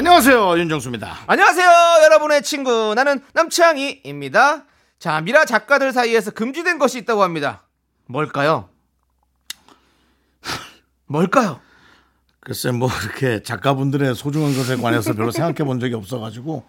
안녕하세요 윤정수입니다. 안녕하세요, 여러분의 친구. 나는 남창희입니다. 자, 미라 작가들 사이에서 금지된 것이 있다고 합니다. 뭘까요? 뭘까요? 글쎄 뭐 이렇게 작가분들의 소중한 것에 관해서 별로 생각해 본 적이 없어가지고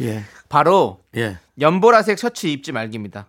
예 바로 예. 연보라색 셔츠 입지 말기입니다.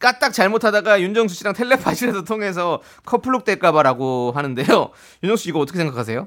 까딱 잘못하다가 윤정수 씨랑 텔레파시라도 통해서 커플룩 될까봐라고 하는데요. 윤정수 씨 이거 어떻게 생각하세요?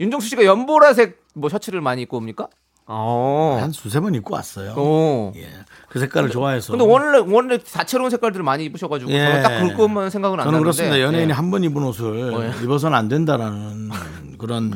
윤정수 씨가 연보라색 뭐 셔츠를 많이 입고 옵니까? 어. 한 두세 번 입고 왔어요. 어. 예. 그 색깔을 좋아해서. 근데 원래 원래 다채로운 색깔들을 많이 입으셔 가지고 예. 저는 딱 그것만 생각은 안 저는 나는데. 그렇습니다. 연예인이 예. 한번 입은 옷을 어, 예. 입어서는 안 된다라는 그런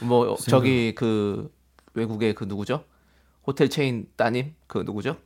뭐 저기 그 외국의 그 누구죠? 호텔 체인 따님 그 누구죠?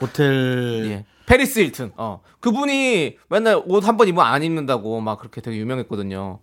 호텔 예. 패리스 힐튼. 어. 그분이 맨날 옷 한 번 입으면 안 입는다고 막 그렇게 되게 유명했거든요.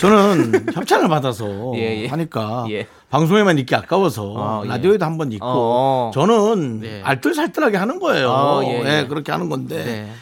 저는 협찬을 받아서 예, 예. 하니까 예. 방송에만 입기 아까워서 어, 예. 라디오에도 한번 입고 어. 저는 네. 알뜰살뜰하게 하는 거예요. 어, 예. 그렇게 하는 건데 네.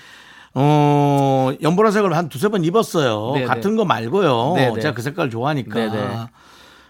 어, 연보라색을 한 두세 번 입었어요. 네네. 같은 거 말고요. 네네. 제가 그 색깔 좋아하니까. 네네.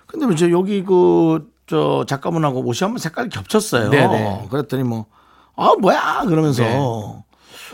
근데 뭐 이제 여기 그, 저 작가분하고 옷이 한번 색깔이 겹쳤어요. 그랬더니 뭐, 아, 뭐야! 그러면서 네.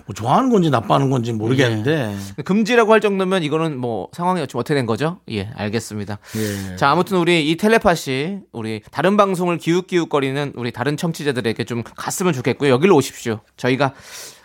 뭐 좋아하는 건지 나빠하는 건지 모르겠는데. 금지라고 할 정도면 이거는 뭐 상황이 좀 어떻게 된 거죠? 예, 알겠습니다. 예. 자, 아무튼 우리 이 텔레파시 우리 다른 방송을 기웃기웃거리는 우리 다른 청취자들에게 좀 갔으면 좋겠고요. 여기로 오십시오. 저희가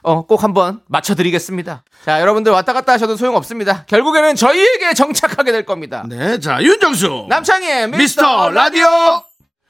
어, 꼭 한번 맞춰드리겠습니다. 자, 여러분들 왔다 갔다 하셔도 소용없습니다. 결국에는 저희에게 정착하게 될 겁니다. 네, 자, 윤정수. 남창희의 미스터 라디오.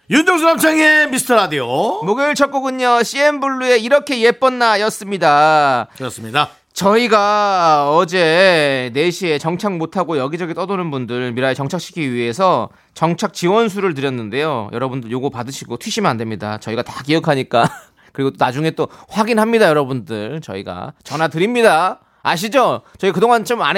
윤정수 남창의 미스터 라디오. 목요일 첫 곡은요, CN블루의 이렇게 예뻤나 였습니다. 그렇습니다. 저희가 어제 4시에 정착 못하고 여기저기 떠도는 분들 미라에 정착시키기 위해서 정착 지원수를 드렸는데요. 여러분들 요거 받으시고 튀시면 안 됩니다. 저희가 다 기억하니까. 그리고 또 나중에 또 확인합니다, 여러분들. 저희가 전화 드립니다. 아시죠? 저희 그동안 좀 안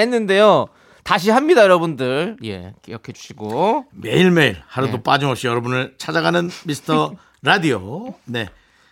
했는데요. 다시 합니다, 여러분들. 예, 기억해 주시고. 매일매일 하루도 네. 빠짐없이 여러분을 찾아가는 미스터 라디오. 네.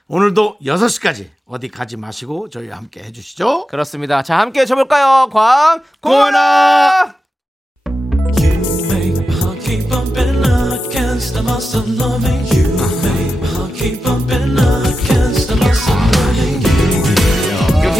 오늘도 6시까지 어디 가지 마시고 저희와 함께 해주시죠. 그렇습니다. 자, 함께 쳐볼까요? 광, 고나!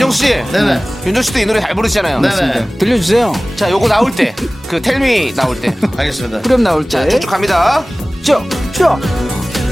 윤정 씨, 네네. 윤정 씨도 이 노래 잘 부르시잖아요. 네네. 들려주세요. 자, 요거 나올 때, 그 텔미 나올 때, 알겠습니다. 그럼 나올 때. 쭉쭉 갑니다. 쭉, 쭉,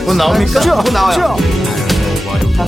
곧 나옵니까? 쭉, 곧 나와요. 쭉.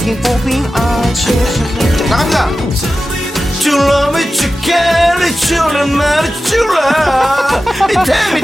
나갑니다. 줄라미 죽겠니 줄은 말이 줄라 이 템이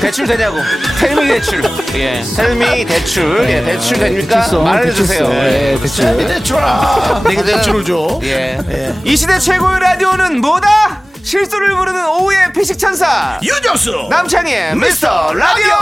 대출 되냐고. Tell me 대출. 예. Tell me 대출. 예, 대출 됩니까? 대출성, 말해주세요. 대출성. 예. 예, 대출. 대출아 내게 대출을 줘 예. 이 시대 최고의 라디오는 뭐다? 실소를 부르는 오후의 피식 천사. 윤정수 남창희의 미스터 라디오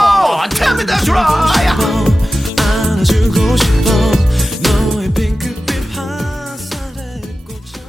Tell me 대출아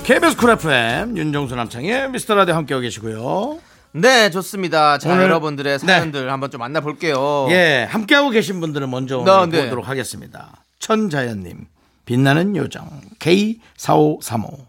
KBS 쿨 FM 윤정수 남창희의 미스터 라디오 함께하고 계시고요 네, 좋습니다. 자, 오늘- 여러분들의 네. 사연들 한번 좀 만나볼게요. 예, 함께하고 계신 분들은 먼저 네, 오늘 네. 보도록 하겠습니다. 천자연님, 빛나는 요정, K4535,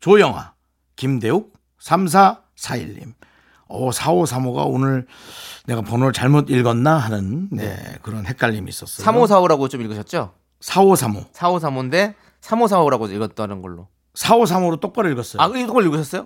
조영아, 김대욱, 3441님. 오, 4535가 오늘 내가 번호를 잘못 읽었나 하는 네, 그런 헷갈림이 있었어요. 3545라고 좀 읽으셨죠? 4535. 4535인데 3545라고 읽었다는 걸로. 4535로 똑바로 읽었어요. 아, 이걸 읽으셨어요?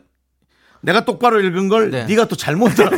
내가 똑바로 읽은 걸 네. 네. 가 또 잘못 들어.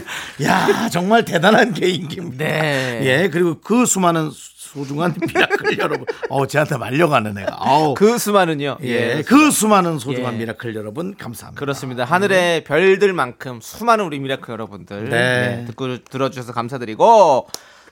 야, 정말 대단한 개인기입니다. 네. 예, 그리고 그 수많은 소중한 Miracle 여러분. 어, 쟤한테 말려가는 애가. 아우. 그 수많은요. 예, 그 수많은 소중한 예. Miracle 여러분 감사합니다. 그렇습니다. 하늘의 별들만큼 수많은 우리 Miracle 여러분들 네. 네, 듣고 들어주셔서 감사드리고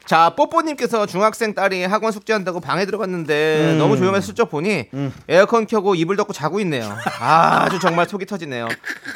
자, 뽀뽀님께서 중학생 딸이 학원 숙제한다고 방에 들어갔는데 음. 너무 조용해서 슬쩍 보니 에어컨 켜고 이불 덮고 자고 있네요. 아, 아주 정말 속이 터지네요.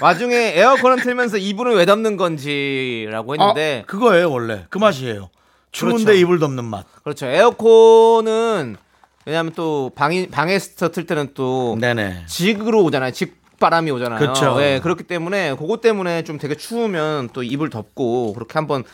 와중에 에어컨을 틀면서 이불은 왜 덮는 건지라고 했는데 아, 그거예요 원래 그 맛이에요. 추운데 그렇죠. 이불 덮는 맛. 그렇죠. 에어컨은 왜냐하면 또 방이 방에서 틀 때는 또 네네. 직으로 오잖아요. 직 바람이 오잖아요. 그쵸. 예, 그렇기 때문에 그것 때문에 좀 되게 추우면 또 이불 덮고 그렇게 한번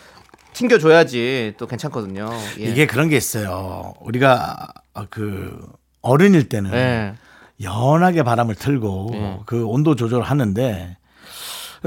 튕겨줘야지 또 괜찮거든요. 예. 이게 그런 게 있어요. 우리가 아, 그 어른일 때는 예. 연하게 바람을 틀고 예. 그 온도 조절을 하는데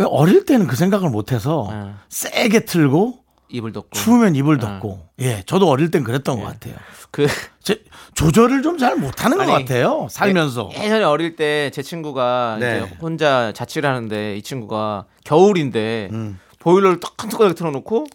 어릴 때는 그 생각을 못해서 예. 세게 틀고 이불 덮고 추우면 이불 덮고 예 저도 어릴 땐 그랬던 것 같아요. 그 제, 조절을 좀 잘 못하는 것 아니, 같아요. 살면서 예, 예전에 어릴 때 제 친구가 네. 이제 혼자 자취를 하는데 이 친구가 겨울인데 음. 보일러를 뜨끈뜨끈하게 틀어놓고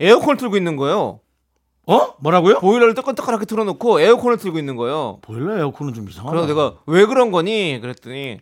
에어컨을 틀고 있는 거예요. 어 뭐라고요? 보일러를 뜨끈뜨끈하게 틀어놓고 에어컨을 틀고 있는 거예요. 보일러 에어컨은 좀 이상하다. 그래서 내가 왜 그런 거니? 그랬더니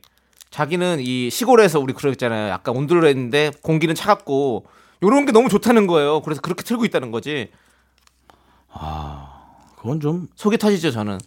자기는 이 시골에서 우리 그러잖아요. 약간 온도를 했는데 공기는 차갑고 요런 게 너무 좋다는 거예요. 그래서 그렇게 틀고 있다는 거지. 그건 좀 속이 터지죠, 저는.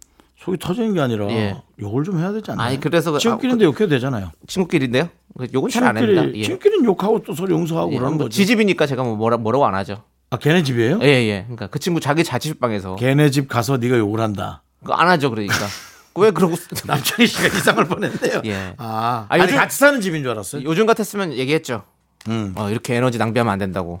속이 터지는 게 아니라 예. 욕을 좀 해야 되지 않나요? 아니, 그래서 그- 친구끼리인데 욕해도 되잖아요. 친구끼리인데요. 요건 잘안 합니다. 친구끼리 예. 친구끼리는 욕하고 또 서로 용서하고 예, 그러는 뭐 거지. 지집이니까 제가 뭐 뭐라, 뭐라고 안 하죠. 아 걔네 집이에요? 예, 예. 그러니까 그 친구 자기 자취방에서 걔네 집 가서 네가 욕을 한다. 그거 안 하죠, 그러니까. 왜 그러고 쓰- 남창희 씨가 이상을 뻔했네요. 예. 아, 아, 아니 요즘- 같이 사는 집인 줄 알았어요. 요즘 같았으면 얘기했죠. 음. 어, 이렇게 에너지 낭비하면 안 된다고.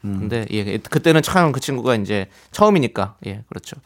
근데 예, 그때는 참 그 친구가 이제 처음이니까 예, 그렇죠.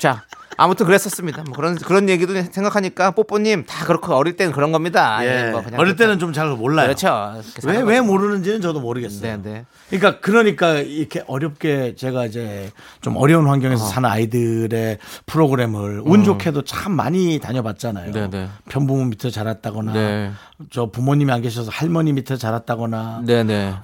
자, 아무튼 그랬었습니다. 뭐 그런 그런 얘기도 생각하니까 뽀뽀님 다 그렇고 어릴 때는 그런 겁니다. 예. 예, 뭐 어릴. 때는 좀 잘 몰라요. 그렇죠. 왜 왜. 모르는지는 저도 모르겠어요. 네, 네. 그러니까 그러니까 이렇게 어렵게 제가 이제 좀 어려운 환경에서 사는 아이들의 프로그램을 운 좋게도 참 많이 다녀봤잖아요. 음. 네, 네. 편부모 밑에 자랐다거나 네. 저 부모님이 안 계셔서 할머니 밑에 자랐다거나 네, 네.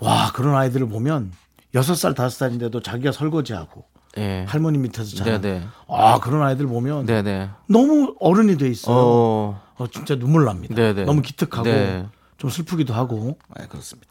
와 그런 아이들을 보면 여섯 살 다섯 살인데도 자기가 설거지하고 예. 할머니 밑에서 자라. 네, 네. 아 그런 아이들 보면 네, 네. 너무 어른이 돼 있어요. 어. 어, 진짜 눈물 납니다. 네, 네. 너무 기특하고 네. 좀 슬프기도 하고. 네, 그렇습니다.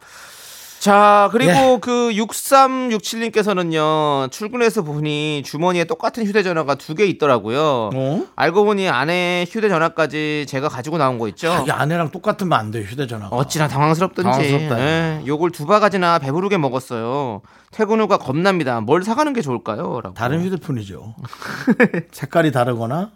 자, 그리고 예. 그 6367님께서는요, 출근해서 보니 주머니에 똑같은 휴대전화가 두 개 있더라고요. 어? 알고 보니 아내 휴대전화까지 제가 가지고 나온 거 있죠. 이게 아내랑 똑같으면 안 돼요 휴대전화가. 어찌나 당황스럽던지. 당황스럽다. 예, 욕을 두 바가지나 배부르게 먹었어요. 퇴근 후가 겁납니다. 뭘 사가는 게 좋을까요? 라고. 다른 휴대폰이죠. 색깔이 다르거나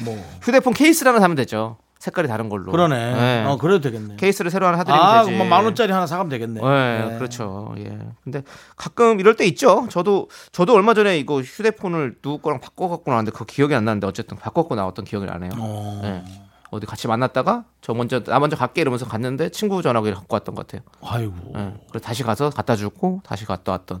뭐 휴대폰 케이스를 하나 사면 되죠. 색깔이 다른 걸로. 그러네. 예. 어 그래도 되겠네. 케이스를 새로 하나 사드리면 아, 되지. 그럼 만 원짜리 하나 사가면 되겠네. 예, 네. 그렇죠. 예. 근데 가끔 이럴 때 있죠. 저도 저도 얼마 전에 이거 휴대폰을 누구 거랑 바꿔 갖고 나왔는데 그 기억이 안 나는데 어쨌든 바꿔 갖고 나왔던 기억이 나네요. 어. 예. 어디 같이 만났다가 저 먼저 나 먼저 갈게 이러면서 갔는데 친구 전화기를 갖고 왔던 것 같아요. 아이고. 예. 그래서 다시 가서 갖다 주고 다시 갔다 왔던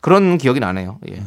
그런 기억이 나네요. 예.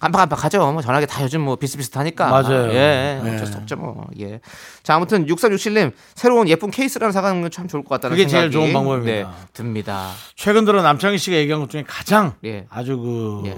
깜빡깜빡하죠. 뭐 전화기 다 요즘 뭐 비슷비슷하니까. 음. 맞아요. 예. 예. 어쩔 수 없죠 뭐. 예. 자, 아무튼 6367님 새로운 예쁜 케이스를 하나 사가는 건 참 좋을 것 같다는 그게 제일 생각이 좋은 방법입니다. 네, 듭니다. 최근 들어 남창희 씨가 얘기한 것 중에 가장 예. 아주 그 예.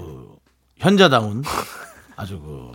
현자다운 아주 그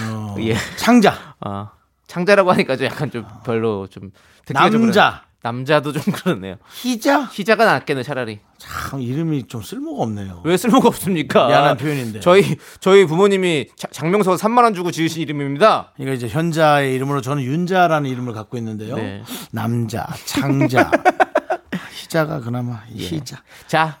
어, 예. 창자 어, 창자라고 하니까 좀 약간 좀 별로 좀 남자. 남자도 좀 그렇네요. 희자 희자가 낫겠네 차라리. 참 이름이 좀 쓸모가 없네요. 왜 쓸모가 없습니까? 미안한 표현인데. 저희 저희 부모님이 자- 작명소 3만 원 주고 지으신 이름입니다. 그러니까 이제 현자의 이름으로 저는 윤자라는 이름을 갖고 있는데요. 네. 남자, 창자, 희자가 그나마 희자. 자,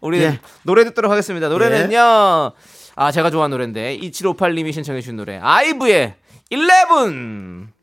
우리 예. 노래 듣도록 하겠습니다. 노래는요. 아, 제가 좋아하는 노래인데 2758님이 신청해 주신 노래. 아이브의 11.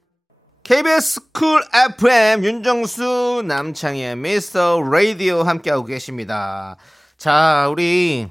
KBS Cool FM 윤정수 남창희의 미스터 라디오 함께하고 계십니다. 자, 우리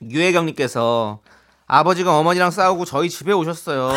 유혜경님께서 아버지가 어머니랑 싸우고 저희 집에 오셨어요.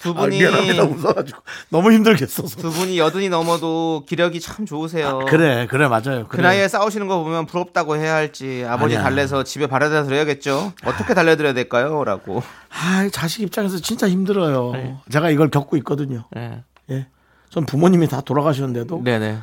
두 아, 분이 미안합니다. 웃어가지고 너무 힘들겠어서. 두 분이 여든이 넘어도 기력이 참 좋으세요. 그래, 그래 맞아요. 그 그래. 나이에 싸우시는 거 보면 부럽다고 해야 할지 아버지 아니야. 달래서 집에 바래다 드려야겠죠. 어떻게 달래드려야 될까요? 라고. 아, 자식 입장에서 진짜 힘들어요. 네. 제가 이걸 겪고 있거든요. 네. 예. 전 부모님이 다 돌아가셨는데도 네네.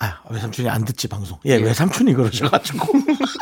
아, 외삼촌이 안 듣지 방송. 예, 외삼촌이 그러셔가지고.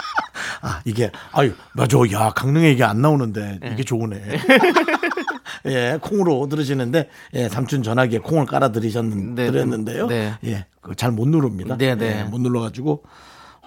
아, 이게 아유, 맞아. 야, 강릉 얘기 안 나오는데 이게 좋으네. 예, 콩으로 들으시는데 예, 삼촌 전화기에 콩을 깔아 들으셨는 네, 드렸는데요. 네. 예, 그잘못 누릅니다. 네, 네. 예, 못 눌러 가지고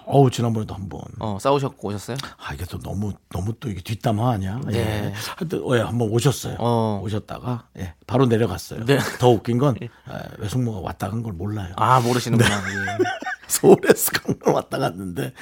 어우 지난번에도 한번 어, 싸우셨고 오셨어요? 아 이게 또 너무 너무 또 이게 뒷담화 아니야? 네. 예. 하여튼 어, 예, 한번 오셨어요. 어. 오셨다가 예, 바로 내려갔어요. 네. 더 웃긴 건 예, 외숙모가 왔다 간 걸 몰라요. 아 모르시는구나. 네. 예. 서울에서 강릉 왔다 갔는데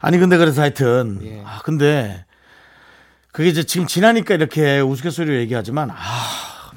아니 근데 그래서 하여튼 예. 아 근데 그게 이제 지금 지나니까 이렇게 우스갯소리로 얘기하지만 아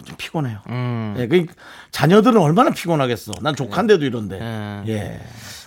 좀 피곤해요. 음. 예, 그 자녀들은 얼마나 피곤하겠어. 난 조카인데도 이런데. 예. 예.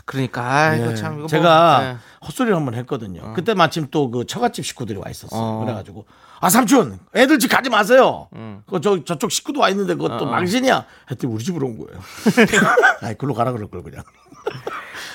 그러니까 아, 이거 예. 참 이거 제가 뭐, 예. 헛소리를 한번 했거든요. 그때 마침 또 그 처갓집 식구들이 와 있었어. 요 어. 그래가지고 아 삼촌 애들 집 가지 마세요. 음. 그저 저쪽 식구도 와 있는데 그것도 어, 망신이야. 했더니 우리 집으로 온 거예요. 아이 글로 가라 그럴 걸 그냥.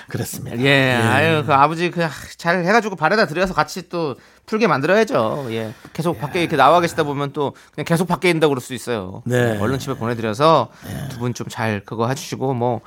그랬습니다. 예, 아유 그 아버지 그 잘 해가지고 발에다 들여서 같이 또 풀게 만들어야죠. 예, 계속 밖에 이렇게 나와 계시다 보면 또 그냥 계속 밖에 있다 그럴 수 있어요. 네. 얼른 집에 보내드려서 두 분 좀 잘 그거 해주시고 뭐뭐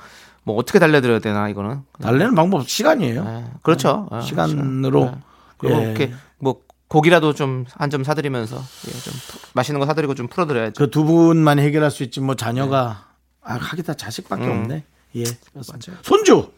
어떻게 달래드려야 되나 이거는. 달래는 방법 시간이에요. 예, 그렇죠. 예, 시간으로 시간. 예. 그리고 예. 이렇게 뭐 고기라도 좀 한 점 사드리면서 예, 좀 푸- 맛있는 거 사드리고 좀 풀어드려야죠. 그 두 분만 해결할 수 있지 뭐 자녀가 아 하기다 자식밖에 음. 없네. 예. 그렇습니다. 손주.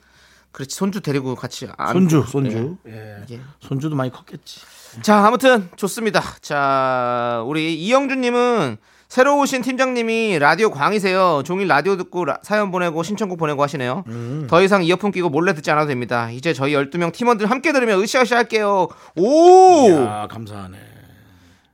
그렇지 손주 데리고 같이 안 손주, 손주. 예. 예. 손주도 많이 컸겠지. 자, 아무튼 좋습니다. 자, 우리 이영준님은 새로 오신 팀장님이 라디오 광이세요. 종일 라디오 듣고 라- 사연 보내고 신청곡 보내고 하시네요. 더 이상 이어폰 끼고 몰래 듣지 않아도 됩니다. 이제 저희 12명 팀원들 함께 들으면 으쌰으쌰 할게요. 오! 야, 감사하네.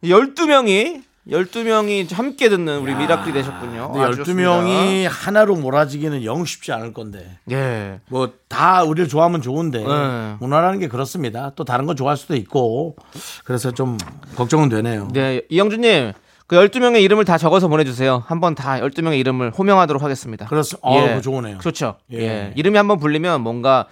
12명이 12명이 함께 듣는 우리 미라클이 되셨군요. 아주 12명이 하나로 몰아지기는 영 쉽지 않을 건데. 예. 뭐 다 우리를 좋아하면 좋은데 네. 문화라는 게 그렇습니다. 또 다른 거 좋아할 수도 있고 그래서 좀 걱정은 되네요. 네, 이영준 님. 그 12명의 이름을 다 적어서 보내주세요. 한번 다 12명의 이름을 호명하도록 하겠습니다. 그렇습니다. 어, 그거 좋으네요. 좋죠. 예. 예. 이름이 한번 불리면 뭔가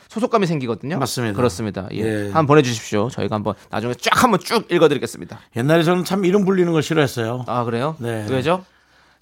소속감이 생기거든요. 맞습니다. 그렇습니다. 예. 예. 한번 보내주십시오. 저희가 한번 나중에 쫙 한번 쭉 읽어드리겠습니다. 옛날에 저는 참 이름 불리는 걸 싫어했어요. 아, 그래요? 네. 왜죠?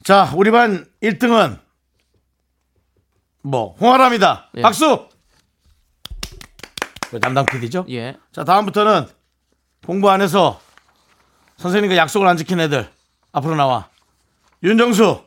자, 우리 반 1등은 뭐 홍아람이다. 예. 박수. 그 담당 PD죠? 예. 자, 다음부터는 공부 안 해서 선생님과 약속을 안 지킨 애들 앞으로 나와. 윤정수,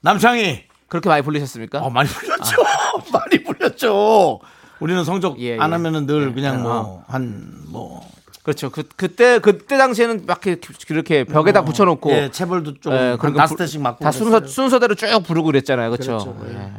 남창희. 그렇게 많이 불리셨습니까? 어, 많이 불렸죠. 많이 불렸죠. 우리는 성적 예, 안 예. 하면은 늘 예. 그냥 어. 뭐한뭐 그렇죠. 그, 그때, 그때 당시에는 막 이렇게, 벽에다 붙여놓고. 예, 체벌도 좀 예, 한 그리고 다섯 부- 대씩 맞고 다 순서. 순서대로 쭉 부르고 그랬잖아요. 그렇죠. 그랬죠.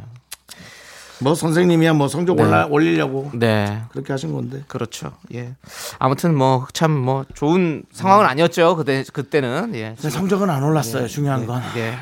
예. 예. 뭐 선생님이야 뭐 성적 올라 올리려고 네. 그렇게 하신 건데. 그렇죠. 예. 아무튼 뭐 참 뭐 좋은 상황은 아니었죠. 그때 그때는 예. 성적은 안 올랐어요. 중요한 건. 예.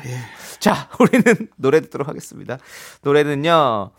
자, 우리는 노래 듣도록 하겠습니다. 노래는요.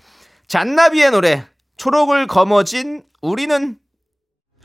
잔나비의 노래. 초록을 거머쥔 우리는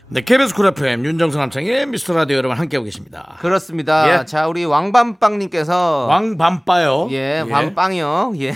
네, KBS Cool FM 윤정수 남창희의 미스터 라디오 여러분 함께하고 계십니다. 그렇습니다. 예. 자, 우리 왕밤빵님께서 왕밤빠요. 예, 왕빵이요. 예.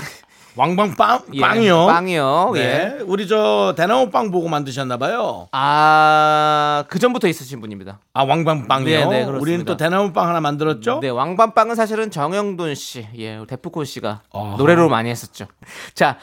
왕방 빵 예, 빵이요. 빵이요. 예. 네, 우리 저 대나무 빵 보고 만드셨나 봐요. 아, 그 전부터 있으신 분입니다. 아 왕방 빵이요. 네, 네, 그렇습니다. 우리는 또 대나무 빵 하나 만들었죠. 네, 왕밤빵은 사실은 정영돈 씨, 예, 데프콘 씨가 아하. 노래로 많이 했었죠. 자,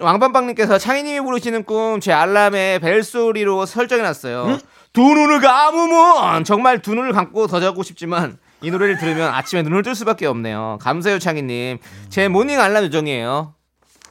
왕밤빵님께서 창희님이 부르시는 꿈 제 알람에 벨소리로 설정해놨어요. 두 눈을 감으면 정말 두 눈을 감고 더 자고 싶지만 이 노래를 들으면 아침에 눈을 뜰 수밖에 없네요. 감사해요, 창희님. 제 모닝 알람 요정이에요.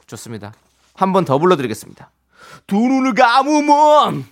좋습니다. 한 번 더 불러드리겠습니다. 두 눈을 감으면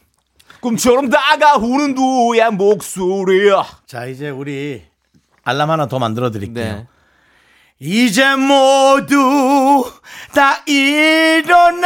꿈처럼 다가오는 너의 목소리야. 자 이제 우리 알람 하나 더 만들어 드릴게요. 네. 이제 모두 다 일어나.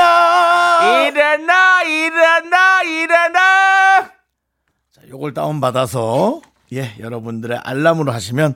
일어나 일어나 일어나 자, 요걸 다운 받아서 예 여러분들의 알람으로 하시면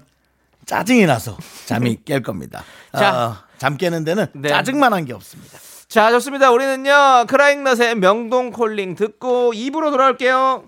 짜증이 나서 잠이 깰 겁니다. 자. 어, 잠 깨는 데는 네. 짜증만 한 게 없습니다. 자 좋습니다 우리는요 크라잉넛의 명동 콜링 듣고 입으로 돌아올게요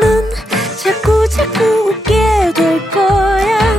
넌 자꾸 자꾸 웃게 될 거야.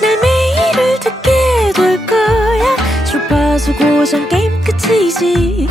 넌내 매일을 듣게 될 거야. 주파수 고정 게임 끝이지.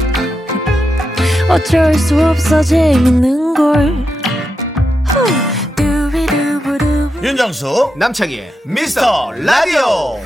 어쩔 수 없어 재밌는 걸. 후. 윤정수 남창희의 미스터 라디오.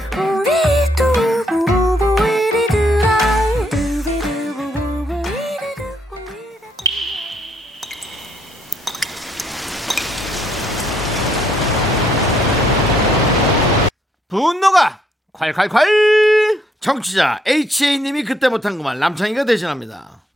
분노가 콸콸콸 청취자 HA님이 그때 못한 그말 남창희가 대신합니다.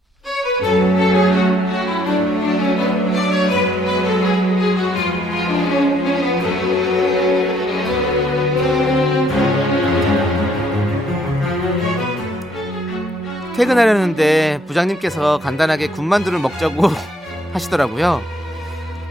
퇴근하려는데 부장님께서 간단하게 군만두를 먹자고 하시더라고요.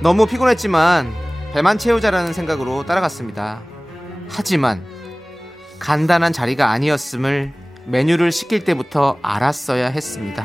너무 피곤했지만 배만 채우자라는 생각으로 따라갔습니다. 하지만 간단한 자리가 아니었음을 메뉴를 시킬 때부터 알았어야 했습니다.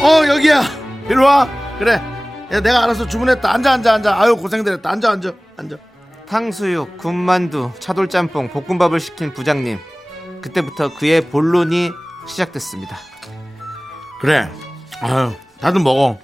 어 여기야. 이리 와. 그래. 야, 내가 알아서 주문했다. 앉아 앉아 앉아. 아유 고생들 했다. 앉아 앉아 앉아 탕수육, 군만두, 차돌짬뽕, 볶음밥을 시킨 부장님. 그때부터 그의 본론이 시작됐습니다. 그래 아유 다들 먹어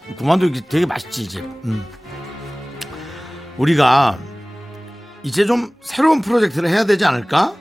이게 되게 맛있지 이제 음. 우리가 이제 좀 새로운 프로젝트를 해야 되지 않을까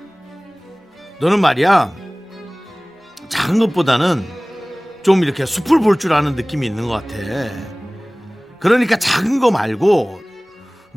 너는 말이야 작은 것보다는 좀 이렇게 숲을 볼 줄 아는 느낌이 있는 것 같아 그러니까 작은 거 말고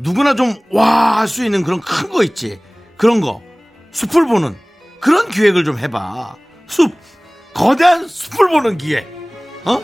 누구나 좀 와 할 수 있는 그런 큰 거 있지. 그런 거. 숲을 보는 그런 기획을 좀 해봐. 숲. 거대한 숲을 보는 기획. 어?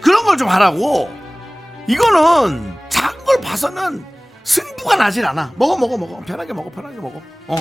그런 걸 좀 하라고. 이거는 작은 걸 봐서는 승부가 나질 않아. 먹어 먹어 먹어. 편하게 먹어 편하게 먹어. 어.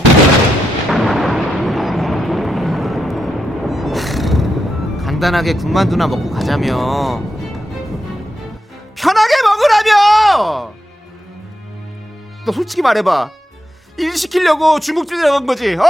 간단하게 군만두나 먹고 가자며. 편하게 먹으라며! 너 솔직히 말해봐. 일 시키려고 중국집에 나간 거지, 어?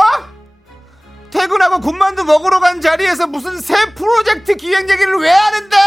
퇴근하고 군만두 먹으러 간 자리에서 무슨 새 프로젝트 기획 얘기를 왜 하는데?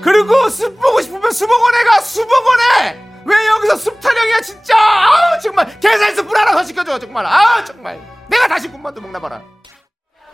그리고 숲 보고 싶으면 수목원에 가, 수목원에! 왜 여기서 숲 타령이야, 진짜! 아우, 정말! 계산서 불 하나 더 시켜줘, 정말! 아우, 정말! 내가 다시 군만두 먹나 봐라.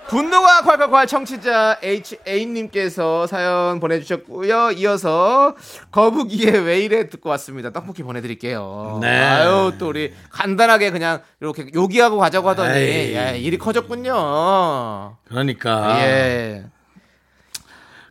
분노가 콸콸콸 청취자 HA님께서 사연 보내주셨고요. 이어서 거북이의 왜 이래 듣고 왔습니다. 떡볶이 보내드릴게요. 네. 아유 또 우리 간단하게 그냥 이렇게 요기하고 가자고 하더니. 야, 일이 커졌군요. 그러니까 예.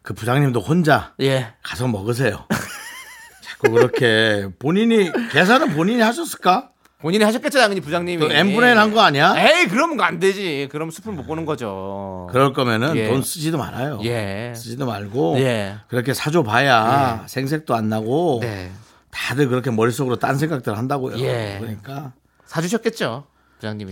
그 부장님도 혼자 예. 가서 먹으세요 자꾸 그렇게 본인이 계산은 본인이 하셨을까 본인이 하셨겠죠 당연히 부장님이. 또 n분의 1 한 거 아니야 에이 그러면 안 되지. 그럼 숲을 못 보는 거죠. 그럴 거면은 예. 돈 쓰지도 말아요 예. 쓰지도 말고 예. 그렇게 사줘 봐야 생색도 안 나고 네. 다들 그렇게 머릿속으로 딴 생각들 한다고요. 예. 그러니까 사주셨겠죠 부장님이.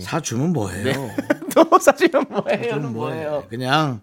사주면 뭐해요? 또 사주면 뭐예요? 사주면 뭐해요? 그냥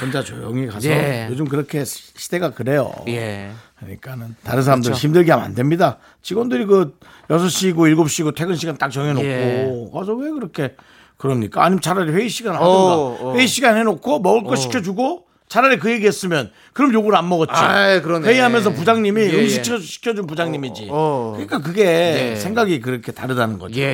혼자 조용히 가서 예. 요즘 그렇게 시- 시대가 그래요. 예. 그러니까는 다른 사람들 그렇죠. 힘들게 하면 안 됩니다. 직원들이 그 6시고 7시고 퇴근 시간 딱 정해놓고 예. 가서 왜 그렇게 그럽니까? 아니면 차라리 회의 시간 하든가 어, 어. 회의 시간 해놓고 먹을 거 시켜주고 차라리 그 얘기 했으면 그럼 욕을 안 먹었지. 아이. 회의하면서 부장님이 예, 음식 예. 시켜- 시켜준 부장님이지. 어. 그러니까 그게 네. 생각이 그렇게 다르다는 거죠. 예,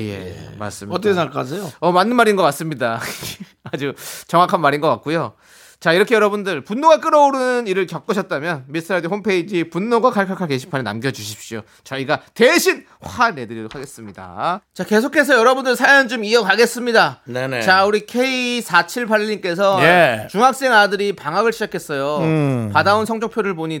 예. 맞습니다. 어떻게 생각하세요? 어, 맞는 말인 것 같습니다. 아주 정확한 말인 것 같고요. 자, 이렇게 여러분들 분노가 끓어오르는 일을 겪으셨다면 미스터라디 홈페이지 분노가 칼칼칼 게시판에 남겨주십시오. 저희가 대신 화내드리도록 하겠습니다. 자, 계속해서 여러분들 사연 좀 이어가겠습니다. 네네. 자, 우리 K4781님께서 예. 중학생 아들이 방학을 시작했어요. 음. 받아온 성적표를 보니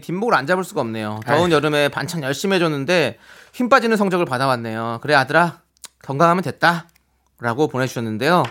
뒷목을 안 잡을 수가 없네요. 더운 여름에 반찬 열심히 해줬는데 힘 빠지는 성적을 받아왔네요. 그래 아들아 건강하면 됐다. 라고 보내주셨는데요.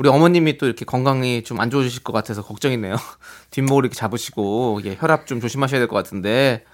우리 어머님이 또 이렇게 건강이 좀 안 좋으실 것 같아서 걱정이네요. 뒷목을 이렇게 잡으시고 예, 혈압 좀 조심하셔야 될 것 같은데.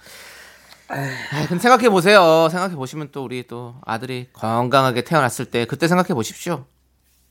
에이, 근데 생각해 보세요. 생각해 보시면 또 우리 또 아들이 건강하게 태어났을 때 그때 생각해 보십시오.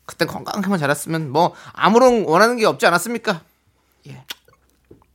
그때 건강하게만 자랐으면 뭐 아무런 원하는 게 없지 않았습니까? 예.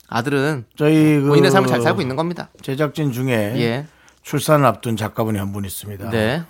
아들은 저희 그 본인의 삶을 잘 살고 있는 겁니다. 제작진 중에 예. 출산을 앞둔 작가분이 한 분 있습니다. 네.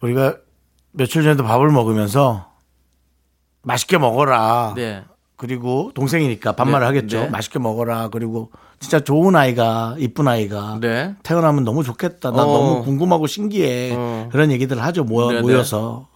우리가 며칠 전에도 밥을 먹으면서 맛있게 먹어라. 네. 그리고 동생이니까 반말을 네, 하겠죠. 네. 맛있게 먹어라. 그리고 진짜 좋은 아이가 이쁜 아이가 네. 태어나면 너무 좋겠다. 나 어. 너무 궁금하고 신기해. 어. 그런 얘기들 하죠. 모여, 네, 네. 모여서.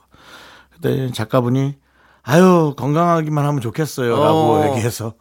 그때 작가분이 아유 건강하기만 하면 좋겠어요라고 어. 얘기해서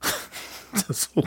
저 속으로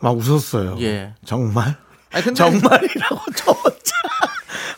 막 웃었어요. 예. 정말 아니 근데 정말이라고 저 혼자.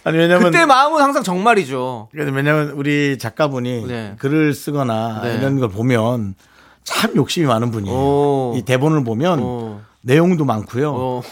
아니 왜냐면 그때 마음은 항상 정말이죠. 그래도 왜냐면 우리 작가분이 네. 글을 쓰거나 네. 이런 걸 보면 참 욕심이 많은 분이에요. 오. 이 대본을 보면 어. 내용도 많고요. 어.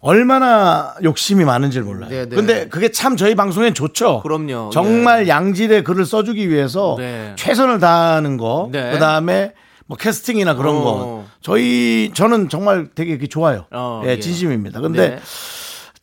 얼마나 욕심이 많은지 를 몰라요. 네, 네. 근데 그게 참 저희 방송엔 좋죠. 그럼요. 정말 양질의 글을 써주기 위해서 네. 최선을 다하는 거, 네. 그 다음에 뭐 캐스팅이나 그런 어. 거, 저희 저는 정말 되게 좋아요. 어, 예, 예. 진심입니다. 근데 네.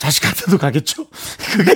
자식한테도 가겠죠. 그게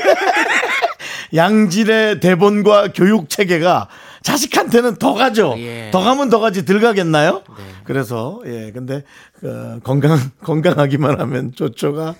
양질의 대본과 교육 체계가 자식한테는 더 가죠. 예. 더 가면 더 가지 덜 가겠나요? 네. 그래서 예 근데 어, 건강 건강하기만 하면 좋죠가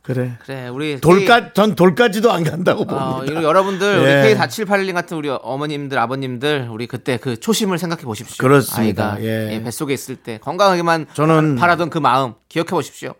그래 그래 우리 돌까 전 돌까지도 안 간다고 봅니다. 어, 여러분들 예. 우리 K4781님 같은 우리 어머님들 아버님들 우리 그때 그 초심을 생각해 보십시오. 그렇습니다. 아이가 예. 예, 뱃속에 있을 때 건강하게만 저는- 바- 바라던 그 마음 기억해 보십시오.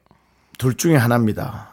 둘 중에 하나입니다.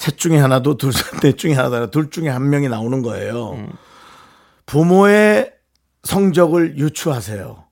셋 중에 하나도 둘, 넷 중에 하나도 둘 중에 한 명이 나오는 거예요. 음. 부모의 성적을 유추하세요.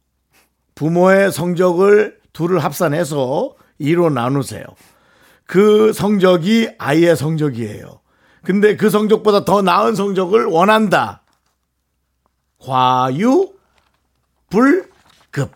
부모의 성적을 둘을 합산해서 2로 나누세요. 그 성적이 아이의 성적이에요. 근데 그 성적보다 더 나은 성적을 원한다. 과유 불급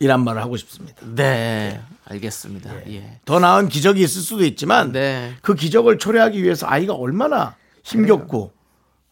이란 말을 하고 싶습니다. 네, 알겠습니다. 예. 더 나은 기적이 있을 수도 있지만 네. 그 기적을 초래하기 위해서 아이가 얼마나 힘겹고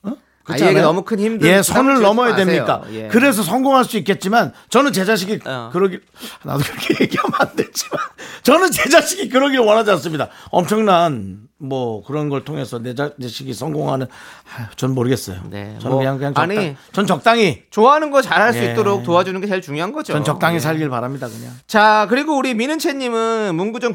어? 아이에게? 너무 큰 힘든 예, 선을 넘어야 마세요. 됩니까? 예. 그래서 성공할 수 있겠지만 저는 제 자식이 어. 그러길 나도 그렇게 얘기하면 안 되지만 저는 제 자식이 그러길 원하지 않습니다. 엄청난 뭐 그런 걸 통해서 내 자- 자식이 성공하는 아유, 전 모르겠어요. 네, 저는 뭐, 그냥 그냥 적당, 아니, 전 적당히 좋아하는 거 잘할 수 예. 있도록 도와주는 게 제일 중요한 거죠. 전 적당히 예. 살길 바랍니다. 그냥. 자, 그리고 우리 미는채님은 문구점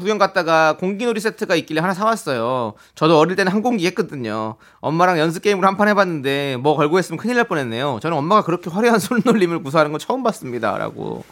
구경 갔다가 공기놀이 세트가 있길래 하나 사왔어요. 저도 어릴 때는 항공기 했거든요. 엄마랑 연습 게임으로 한 판 해봤는데 뭐 걸고 했으면 큰일 날 뻔했네요. 저는 엄마가 그렇게 화려한 손놀림을 구사하는 건 처음 봤습니다.라고.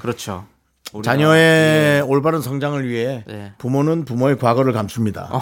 그렇죠. 자녀의 올바른 성장을 위해 네. 부모는 부모의 과거를 감춥니다.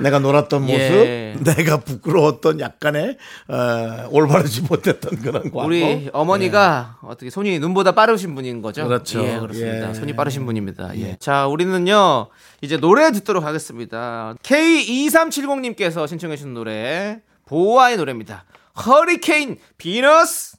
내가 놀았던 모습, 예. 내가 부끄러웠던 약간의 어, 올바르지 못했던 그런 과거. 우리 어머니가 어떻게 손이 눈보다 빠르신 분인 거죠? 그렇죠. 예, 그렇습니다. 예. 손이 빠르신 분입니다. 예. 자, 우리는요, 이제 노래 듣도록 하겠습니다. K2370님께서 신청해 주신 노래, 보아의 노래입니다. Hurricane Venus!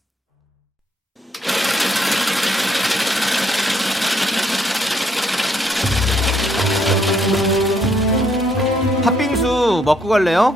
팥빙수 먹고 갈래요?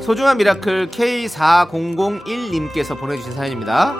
소중한 Miracle K4001님께서 보내주신 사연입니다.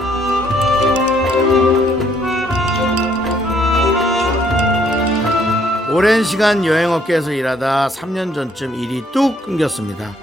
오랜 시간 여행업계에서 일하다 3년 전쯤 일이 뚝 끊겼습니다.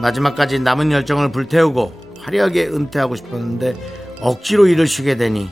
마지막까지 남은 열정을 불태우고 화려하게 은퇴하고 싶었는데 억지로 일을 쉬게 되니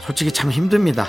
솔직히 참 힘듭니다.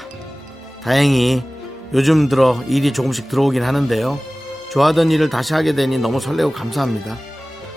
다행히 요즘 들어 일이 조금씩 들어오긴 하는데요. 좋아하던 일을 다시 하게 되니 너무 설레고 감사합니다.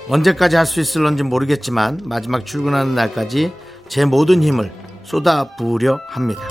언제까지 할 수 있을런지 모르겠지만 마지막 출근하는 날까지 제 모든 힘을 쏟아 부으려 합니다.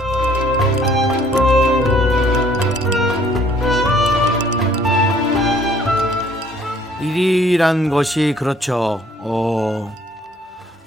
일이란 것이 그렇죠. 어,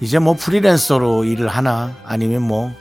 이제 뭐 프리랜서로 일을 하나 아니면 뭐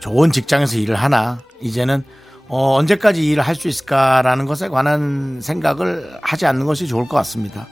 좋은 직장에서 일을 하나 이제는 어, 언제까지 일을 할 수 있을까라는 것에 관한 생각을 하지 않는 것이 좋을 것 같습니다.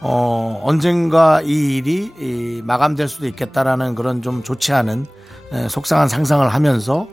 어, 언젠가 이 일이 이 마감될 수도 있겠다라는 그런 좀 좋지 않은 에, 속상한 상상을 하면서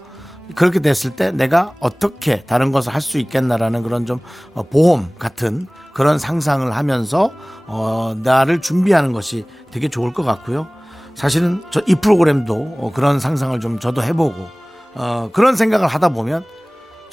그렇게 됐을 때 내가 어떻게 다른 것을 할 수 있겠나라는 그런 좀 어, 보험 같은 그런 상상을 하면서 어, 나를 준비하는 것이 되게 좋을 것 같고요. 사실은 저 이 프로그램도 어, 그런 상상을 좀 저도 해보고 어, 그런 생각을 하다 보면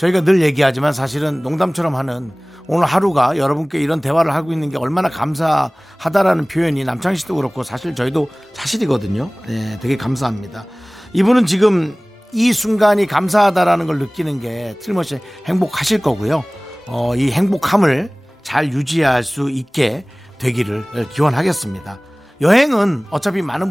저희가 늘 얘기하지만 사실은 농담처럼 하는 오늘 하루가 여러분께 이런 대화를 하고 있는 게 얼마나 감사하다라는 표현이 남창희 씨도 그렇고 사실 저희도 사실이거든요. 네, 되게 감사합니다. 이분은 지금 이 순간이 감사하다라는 걸 느끼는 게 틀림없이 행복하실 거고요. 어, 이 행복함을 잘 유지할 수 있게 되기를 기원하겠습니다. 여행은 어차피 많은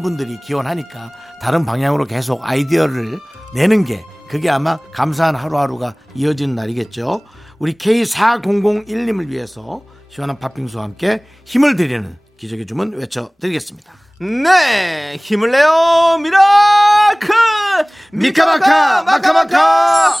분들이 기원하니까 다른 방향으로 계속 아이디어를 내는 게 그게 아마 감사한 하루하루가 이어지는 날이겠죠. 우리 K4001님을 위해서 시원한 팥빙수와 함께 힘을 드리는 기적의 주문 외쳐드리겠습니다. 네! 힘을 내요! Miracle! 미카마카 마카마카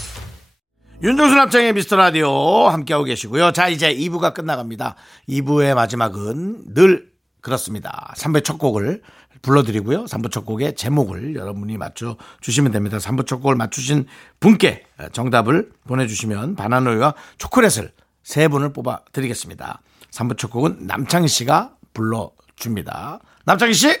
윤종수 남창의 미스터 라디오 함께하고 계시고요. 자 이제 2부가 끝나갑니다. 2부의 마지막은 늘 그렇습니다. 3부 첫 곡을 불러드리고요. 3부 첫 곡의 제목을 여러분이 맞춰 주시면 됩니다. 3부 첫 곡을 맞추신 분께 정답을 보내주시면 바나나우유와 초콜릿을 세 분을 뽑아 드리겠습니다. 3부 첫 곡은 남창희 씨가 불러줍니다. 남창희 씨!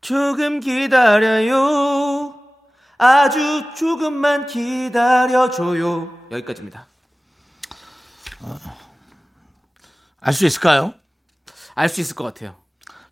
조금 기다려요. 아주 조금만 기다려줘요. 여기까지입니다. 알 수 있을까요? 알 수 있을 것 같아요.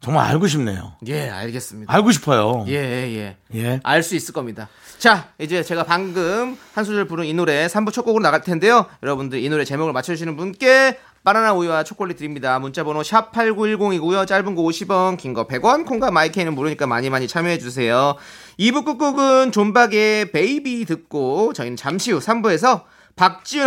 정말 알고 싶네요. 예, 알겠습니다. 알고 싶어요. 예, 예. 예. 알 수 있을 겁니다. 자, 이제 제가 방금 한 소절 부른 이 노래 3부 첫 곡으로 나갈 텐데요. 여러분들 이 노래 제목을 맞춰주시는 분께 바나나 우유와 초콜릿 드립니다. 문자번호 샵 8910이고요. 짧은 거 50원, 긴 거 100원, 콩과 마이케이는 무료니까 많이 많이 참여해주세요. 2부 끝곡은 존박의 Baby 듣고 저희는 잠시 후 3부에서 박지윤,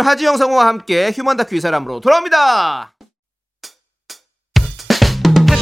하지영 성우와 함께 휴먼 다큐 이 사람으로 돌아옵니다.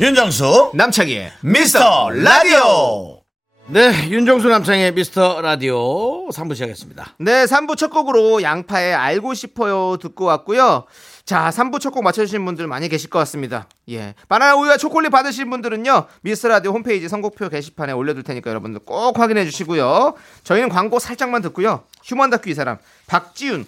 윤정수 남창희의 미스터 라디오. 네, 윤정수 남창희의 미스터 라디오 3부 시작했습니다. 네, 3부 첫 곡으로 양파의 알고 싶어요 듣고 왔고요. 자, 3부 첫 곡 맞춰주신 분들 많이 계실 것 같습니다. 예. 바나나 우유와 초콜릿 받으신 분들은요, 미스터 라디오 홈페이지 선곡표 게시판에 올려둘 테니까 여러분들 꼭 확인해 주시고요. 저희는 광고 살짝만 듣고요. 휴먼 다큐 이 사람, 박지윤,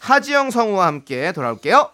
하지영 성우와 함께 돌아올게요.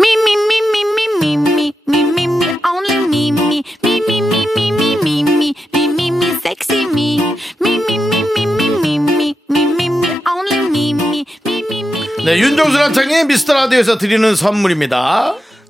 Me, me, only me, me, me, me, me, me, me, me, me, me, me, me, sexy me, me, me, me, me, me, me, me, me, me, me, only me, me, me, me, me. 네, 윤정수 남창의 미스터 라디오에서 드리는 선물입니다.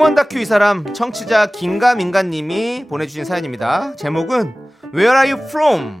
휴먼 다큐 이 사람 청취자 긴가민가님이 보내주신 사연입니다 제목은 Where are you from?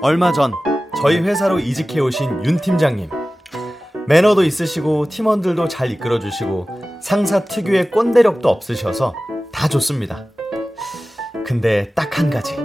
얼마 전 저희 회사로 이직해 오신 윤 팀장님. 매너도 있으시고 팀원들도 잘 이끌어 주시고 상사 특유의 꼰대력도 없으셔서 다 좋습니다. 근데 딱 한 가지.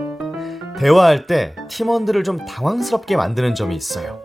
대화할 때 팀원들을 좀 당황스럽게 만드는 점이 있어요.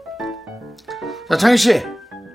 자 창희 씨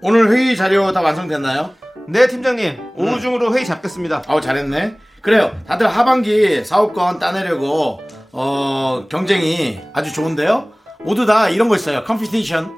오늘 회의 자료 다 완성됐나요? 네 팀장님. 오후 중으로 회의 잡겠습니다. 아우 잘했네. 그래요. 다들 하반기 사업권 따내려고 어 경쟁이 아주 좋은데요? 모두 다 이런 거 있어요. competition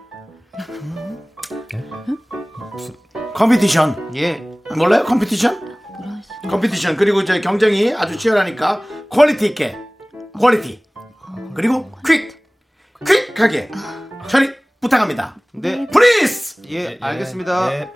competition 예. 몰라요? competition competition 그리고 이제 경쟁이 아주 치열하니까 quality 있게. quality 그리고 quick quick하게. 처리 부탁합니다 네. please 예, 알겠습니다 예.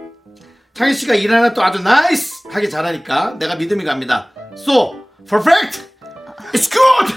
창희 씨가 일 하나 또 아주 nice하게 잘하니까 내가 믿음이 갑니다. So perfect, it's good,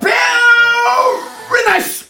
very nice.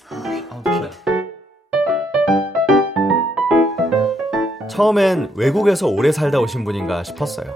처음엔 외국에서 오래 살다 오신 분인가 싶었어요.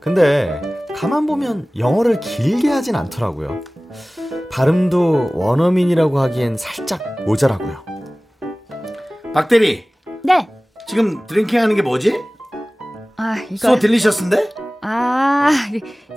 근데 가만 보면 영어를 길게 하진 않더라고요. 발음도 원어민이라고 하기엔 살짝 모자라고요. 박대리 네. 지금 drinking 하는 게 뭐지? 아, 이거. So delicious한데? 아,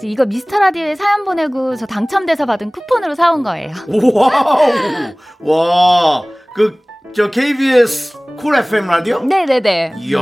이거 미스터 라디오에 사연 보내고 저 당첨돼서 받은 쿠폰으로 사온 거예요. wow, 와, 그 저 KBS Cool FM 라디오? 네네네. 이야,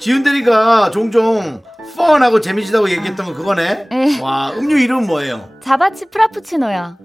지윤 대리가 종종 fun하고 재미지다고 얘기했던 거 그거네. 네. 와, 음료 이름 뭐예요? Java Chip Frappuccino요.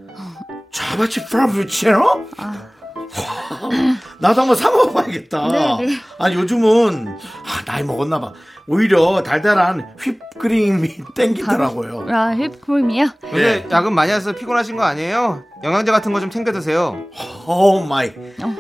Java Chip Frappuccino? 아. 나도 한번 사 먹어봐야겠다. 네, 네. 아니 요즘은 아, 나이 먹었나 봐. 오히려 달달한 whip cream이 땡기더라고요. 아, whip cream이요? 요새 네. 야근 많이 해서 피곤하신 거 아니에요? 영양제 같은 거 좀 챙겨 드세요 oh my.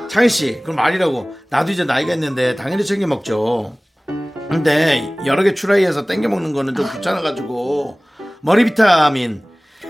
창희 씨, 그럼 말이라고. 나도 이제 나이가 있는데 당연히 챙겨 먹죠. 근데 여러 개 try해서 챙겨 먹는 거는 좀 귀찮아 가지고 머리 비타민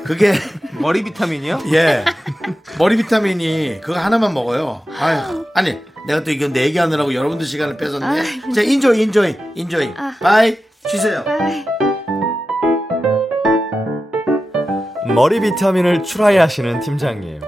그게 머리 비타민이요? 예 머리 비타민이 그거 하나만 먹어요. 아유 아니 내가 또 이거 내 얘기하느라고 여러분들 시간을 뺏었네. 자 enjoy enjoy enjoy. bye 쉬세요. 머리 비타민을 try 하시는 팀장님.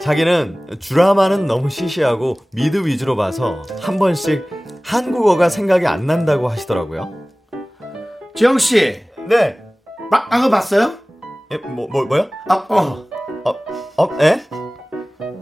자기는 드라마는 너무 시시하고 미드 위주로 봐서 한 번씩 한국어가 생각이 안 난다고 하시더라고요. 지영 씨, 네. 마, 아, 그거 봤어요? 예, 뭐, 뭐, 뭐요? 아, 어. 어, 어, 예?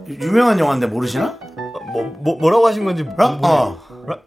유명한 영화인데 모르시나? 어, 뭐, 뭐, 뭐라고 하신 건지. 브라, 뭐- 어. 브라-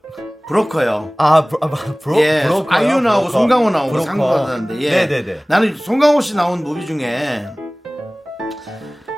브로커요. 아, 브로, 아, 브로, 예, 브로커요? 아이유 나오고 브로커. 송강호 나오고 브로커. 상 받았는데, 예. 네네네. 나는 송강호 씨 나온 movie 중에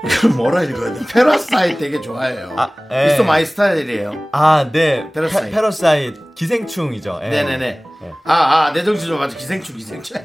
이걸 뭐라 읽어야 돼? Parasite 되게 좋아해요. 아, 예. it's my style이에요. 아, 네. Parasite. 페, Parasite. 기생충이죠. 예. 네네네. 아, 아, 내 정신 좀 맞아. 기생충, 기생충.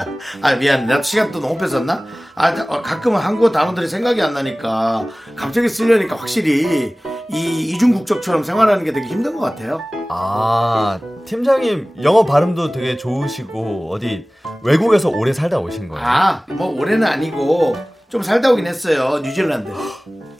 아, 미안. 내가 시간 또 너무 뺏었나? 아, 어, 가끔은 한국어 단어들이 생각이 안 나니까 갑자기 쓰려니까 확실히 이 이중국적처럼 생활하는 게 되게 힘든 것 같아요. 아, 팀장님 영어 발음도 되게 좋으시고 어디 외국에서 오래 살다 오신 거예요? 아, 뭐 올해는 아니고 좀 살다 오긴 했어요. 뉴질랜드.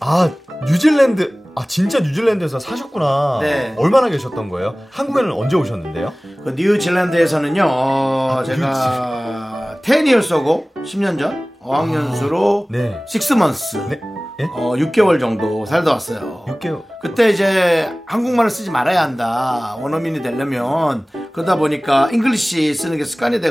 아, 뉴질랜드. 아, 진짜 뉴질랜드에서 사셨구나. 네. 얼마나 계셨던 거예요? 한국에는 언제 오셨는데요? 그 뉴질랜드에서는요, 어, 제가 10years고 10년 전 어학연수로 네. 6months, 네. 예? 어, 6개월 정도 살다 왔어요. 6개월. 그때 이제 한국말을 쓰지 말아야 한다. 원어민이 되려면 그러다 보니까 English 쓰는 게 습관이 돼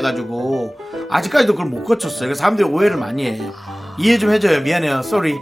가지고 아직까지도 그걸 못 고쳤어요. 그래서 사람들이 오해를 많이 해요. 이해 좀 해줘요. 미안해요. sorry.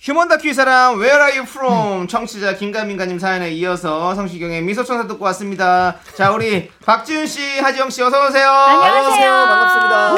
휴먼 다큐 이 사람 Where are you from? 청취자 김가민가님 사연에 이어서 성시경의 미소천사 듣고 왔습니다. 자 우리 박지훈 씨, 하지영 씨 어서 오세요. 안녕하세요. 반갑습니다.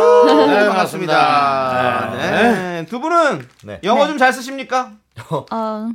네 반갑습니다. 네. 두 분은 네. 영어 네. 좀잘 쓰십니까? 어,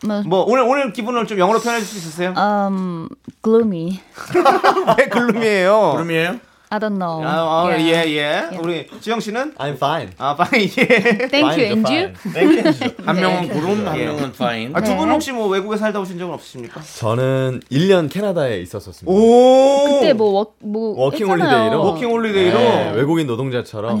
뭐, 뭐 오늘 오늘 기분을 좀 영어로 표현해 주실 수 있으세요? um, gloomy. 왜 글룸이에요? 그럼이에요? I don't know. 아, 아, Yeah. 예, 예. 우리 지영 씨는? I'm fine. 아, 파인, 예. Thank you, and you? Thank you. 한 네. 명은 구름, 한 예. 명은 fine. 아, 두분 네. 혹시 뭐 외국에 살다 오신 적은 없으십니까? 저는 1년 캐나다에 있었었습니다. 오! 그때 뭐, 워, 뭐, working. holiday로? working holiday로? 네, 외국인 노동자처럼. 아니,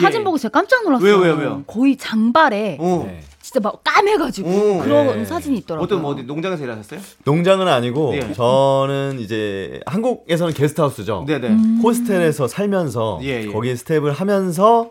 사진 보고 제가 깜짝 놀랐어요. 왜요, 왜요, 왜요? 거의 장발에 오. 네. 진짜 막 까매가지고 오. 그런 네. 사진이 있더라고요. 어떤 뭐 어디 농장에서 일하셨어요? 농장은 아니고 예. 저는 이제 한국에서는 게스트하우스죠. 네네. 음. 호스텔에서 살면서 예, 예. 거기에 스텝을 하면서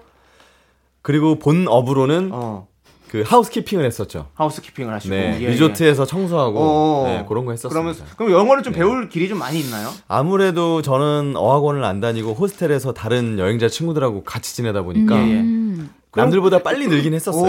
그리고 본 업으로는 어. 그 하우스키핑을 했었죠. 하우스키핑을 하시고. 네, 예, 리조트에서 청소하고 어. 네, 그런 거. 그러면 그럼 영어를 좀 네. 배울 길이 좀 많이 있나요? 아무래도 저는 어학원을 안 다니고 호스텔에서 다른 여행자 친구들하고 같이 지내다 보니까 예, 예. 음. 남들보다 빨리 늘긴 했었어요.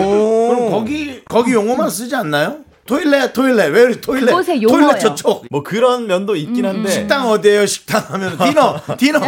그럼 거기, 거기 용어만 쓰지 않나요? 토일렛, 토일렛. 왜 토일렛? 그곳의 토일렛 용어예요. 저쪽. 뭐 그런 면도 있긴 한데 식당 어디에요? 식당 하면 디너, 디너.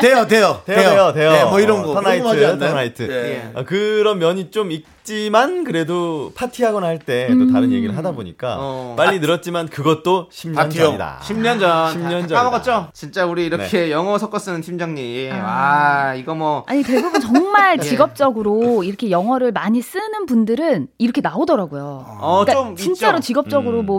돼요, 돼요. 돼요, 돼요, 돼요. 네, 뭐 이런 거. 어, 터나이트, 않나요? 터나이트. 예. 아, 그런 면이 좀 있지만 그래도 파티하거나 할 때 또 다른 얘기를 하다 보니까 어. 빨리 늘었지만 그것도 10년 파티요. 전이다. 10년 전. 10년 다 전이다. 까먹었죠? 진짜 우리 이렇게 영어 섞어 쓰는 팀장님. 아, 이거 뭐. 아니 대부분 정말 직업적으로 이렇게 영어를 많이 쓰는 분들은 이렇게 나오더라고요. 어, 그러니까 좀 진짜 로 있죠? 직업적으로 음. 뭐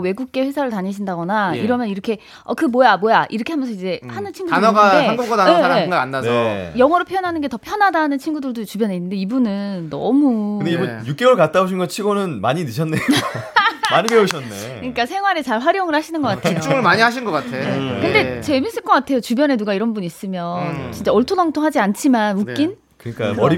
외국계 회사를 다니신다거나 예. 이러면 이렇게 어 그 뭐야 뭐야 이렇게 하면서 이제 하는 친구들 단어가 있는데 한국어 단어 네, 가 네. 생각 안 나서. 네. 영어로 표현하는 게 더 편하다는 친구들도 주변에 있는데 이분은 너무 근데 이분 네. 6개월 갔다 오신 거 치고는 많이 늦었네요. 많이 배우셨네. 그러니까 생활에 잘 활용을 하시는 것 같아요. 집중을 많이 하신 것 같아. 네. 근데 예. 재밌을 것 같아요. 주변에 누가 이런 분 있으면 음. 진짜 얼토당토하지 않지만 웃긴. 네. 그러니까 머리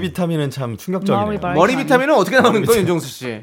비타민은 참 충격적이네요. 머리 비타민은 어떻게 나오는 거예요, 윤정수 씨?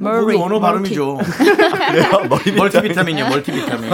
뭐 머리, 언어 머리. 발음이죠. 멀티비타민이요, 멀티비타민.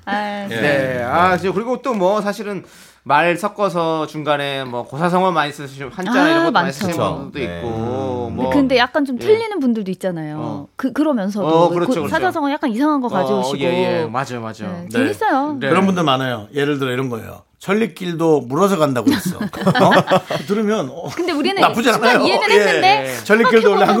아, 예. 네. 아, 저 그리고 또 뭐 사실은 말 섞어서 중간에 뭐 고사성어 많이 쓰시는 한자 아, 이런 것도 많이. 쓰시는. 분들도 네. 있고. 근데, 뭐 근데 약간 좀 예. 틀리는 분들도 있잖아요. 어. 그 그러면서도 어, 그렇죠, 그 그렇죠. 사자성어 약간 이상한 거 가져오시고. 어, 예, 예. 맞아요, 맞아요. 네, 네. 재밌어요. 네. 그런 분들 많아요. 예를 들어 이런 거예요. 천리길도 물어서 간다고 했어. 어? 들으면 어, 근데 우리는 나쁘지 않아요. 이해는 예. 했는데 천리길도 원래 한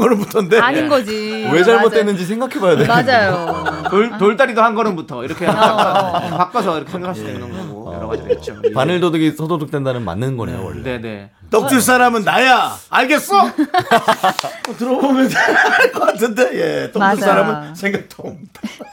걸음 붙었는데 아닌 거지. 왜 잘못됐는지 생각해봐야 돼. 맞아요. 맞아요. 돌, 돌다리도 한 걸음부터 이렇게 어. 바꿔서 이렇게 생각할 수도 있는 거고 여러 가지가 있죠. 예. 바늘 도둑이 서도둑 된다는 맞는 거네요 원래. 네네. 떡줄 사람은 나야. 알겠어? 어, 들어보면 알 것 같은데 예. 떡줄. 사람은 생각도 없다.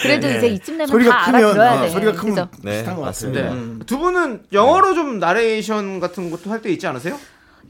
그래도 예. 이제 이쯤 되면 소리가 다 크면 알아들어야 어, 돼. 소리가 크면 그죠? 네, 비슷한 것. 네. 같습니다. 음. 두 분은 영어로 좀 나레이션 같은 것도 할 때 있지 않으세요?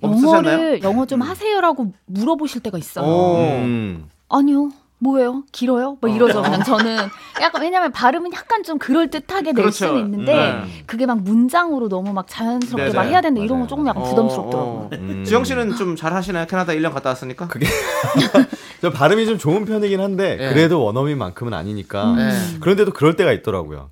없으셨나요? 영어를 영어 좀 하세요라고 물어보실 때가 있어요. 오. 음. 아니요. 뭐예요? 길어요? 뭐 이러죠. 그냥 저는 약간 왜냐면 발음은 약간 좀 그럴 듯하게 낼 그렇죠. 수는 있는데 네. 그게 막 문장으로 너무 막 자연스럽게 네네. 막 해야 되는데 이런 맞아요. 건 조금 약간 부담스럽더라고요. 어, 어. 지영 씨는 좀 잘 하시나요? 캐나다 1년 갔다 왔으니까. 그게 저 발음이 좀 좋은 편이긴 한데 예. 그래도 원어민만큼은 아니니까 네. 그런데도 그럴 때가 있더라고요.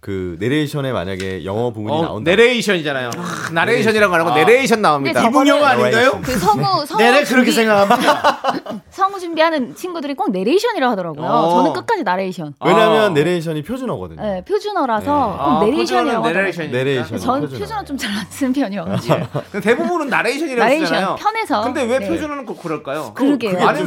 그 내레이션에 만약에 영어 부분이 어, 나온다. 내레이션이잖아요. 나레이션이라고 안 하고 내레이션 나옵니다. 근데 이분 영어 아닌가요? 그 성우 성우 내내 그렇게 생각합니다. 성우 준비하는 친구들이 꼭 내레이션이라 하더라고요. 어. 저는 끝까지 나레이션. 왜냐하면 아. 내레이션이 표준어거든요. 네, 표준어라서 아, 꼭 내레이션이라고 표준어는 하더라고요. 내레이션. 저는 표준어. 좀 잘 안 쓰는 편이어서 근데 대부분은 나레이션이라고 나레이션, 쓰잖아요. 편해서. 근데 왜 네. 표준어는 꼭 그럴까요? 그러게요. 아는 좀-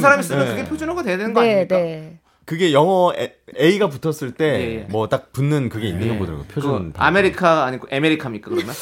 사람이 쓰면 네. 그게 표준어가 돼야 되는 거 네, 아닙니까? 네. 그게 영어 에, A가 붙었을 예, 때 예. 뭐딱 붙는 그게 있는 거 보더라고요. 그 표준. 아메리카 아니고 아메리카입니까 그러면?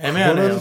애매하네요.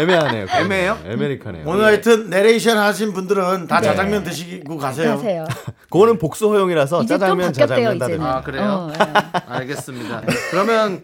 애매하네요. 애매해요? 아메리카네요. 오늘 하여튼 내레이션 하신 분들은 다 네. 자장면 드시고 가세요. 하세요. 그거는 복수 허용이라서 짜장면 바뀌었대요, 자장면 다. 됩니다. 아 그래요? 어, 네. 알겠습니다. 그러면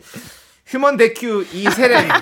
human 다큐 이 세렘 네,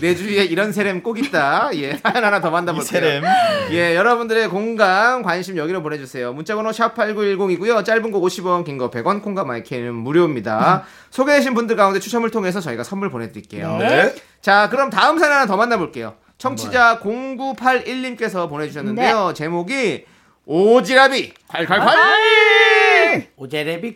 내 주위에 이런 세렘 꼭 있다. 예 사연 하나 더 만나볼게요. 세렘. 예 여러분들의 공감 관심 여기로 보내주세요. 문자번호 샵 #8910이고요. 짧은 거 50원, 긴 거 100원, 콩과 마이크는 무료입니다. 소개되신 분들 가운데 추첨을 통해서 저희가 선물 보내드릴게요. 네. 자 그럼 다음 사연 하나 더 만나볼게요. 청취자 0981님께서 보내주셨는데요. 네. 제목이 오지랖이 콸콸콸. 오제레비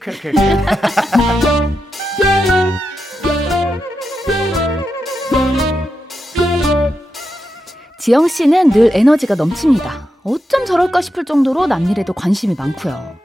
쾌쾌. 지영 씨는 늘 에너지가 넘칩니다. 어쩜 저럴까 싶을 정도로 남일에도 관심이 많고요.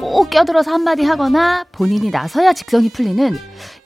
꼭 껴들어서 한마디 하거나 본인이 나서야 직성이 풀리는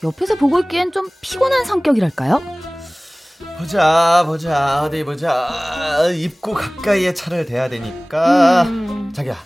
옆에서 보고 있기엔 좀 피곤한 성격이랄까요? 보자 보자 어디 보자 입구 가까이에 차를 대야 되니까 음. 자기야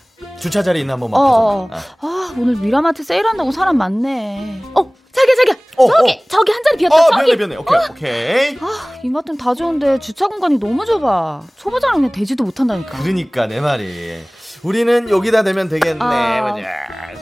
주차 자리 있나 한번 만 어, 봐줘. 아, 오늘 미라마트 세일한다고 사람 많네. 어, 자기야, 자기야. 어, 저기, 어. 저기 한 자리 비었다. 어 저기. 변해 변해 오케이 오케이 아, 이 마트는 다 좋은데 주차 공간이 너무 좁아. 초보자랑 그냥 되지도 못한다니까. 그러니까 내 말이 우리는 여기다 대면 되겠네 아.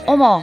어머,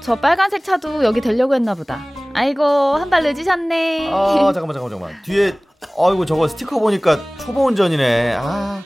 저 빨간색 차도 여기 대려고 했나 보다. 아이고, 한 발 늦으셨네. 아 잠깐만 잠깐만 잠깐만 뒤에 아이고 저거 스티커 보니까 초보 운전이네 아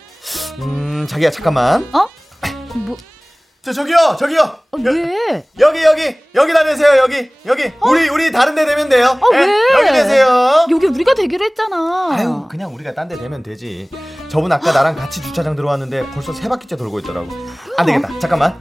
음 자기야 잠깐만 어? 뭐, 저 저기요 저기요. 어, 왜? 여기 여기 여기다 대세요 여기 여기. 우리 우리 다른 데 대면 돼요. 어, 예, 왜? 여기 대세요. 여기 우리가 되기로 했잖아. 아유 그냥 우리가 딴 데 대면 되지. 저분 아까 나랑 같이 주차장 들어왔는데 벌써 세 바퀴째 돌고 있더라고. 안 되겠다. 잠깐만.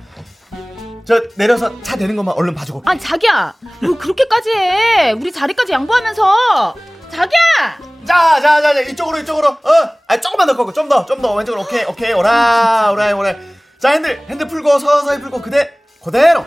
저 내려서 차 대는 것만 얼른 봐주고 아니, 자기야. 뭐 그렇게까지 해. 우리 자리까지 양보하면서. 자기야! 자자 자 이쪽으로 이쪽으로. 어아 조금만 더 꺾고 좀더 좀 더. 왼쪽으로 오케이 오케이. 오라 오라 오라 자 핸들 핸들 풀고 서서히 풀고 그대 그대로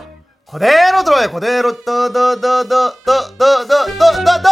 그대로 들어요 그대로 떠떠떠떠떠떠떠떠떠떠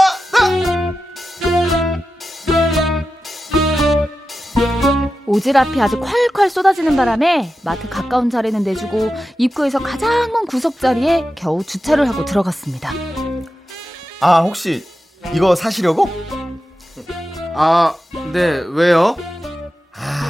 오지랖이 아주 콸콸 쏟아지는 바람에 마트 가까운 자리는 내주고 입구에서 가장 먼 구석 자리에 겨우 주차를 하고 들어갔습니다. 아 혹시 이거 사시려고? 아, 네, 왜요?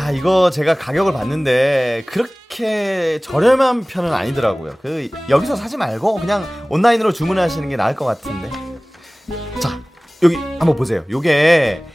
아 이거 제가 가격을 봤는데 그렇게 저렴한 편은 아니더라고요. 그 여기서 사지 말고 그냥 온라인으로 주문하시는 게 나을 것 같은데. 자 여기 한번 보세요. 요게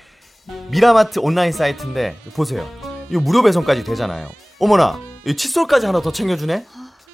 미라마트 온라인 사이트인데 보세요. 이거 무료 배송까지 되잖아요. 어머나 이 칫솔까지 하나 더 챙겨주네.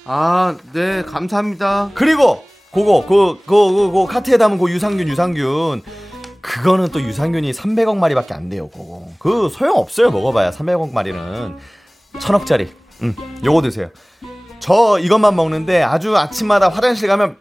아, 네, 감사합니다. 그리고 그거 그그그그 카트에 담은 그 유산균 유산균 그거는 또 유산균이 300억 마리밖에 안 돼요. 그거 그 소용 없어요. 먹어봐야 300억 마리는 천억짜리. 음, 요거 드세요. 저 이것만 먹는데 아주 아침마다 화장실 가면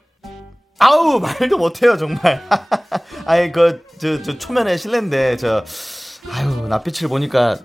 아우 말도 못해요 정말. 아이 그저 저 초면에 실내인데 저 아유 낯빛을 보니까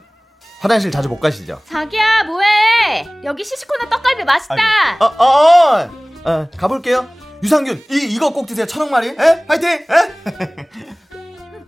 화장실 자주 못 가시죠? 자기야 뭐해? 여기 시시코나 떡갈비 맛있다. 어, 어, 어, 어, 가볼게요. 유산균 이 이거 꼭 드세요. 천억 마리. 에? 파이팅. 에?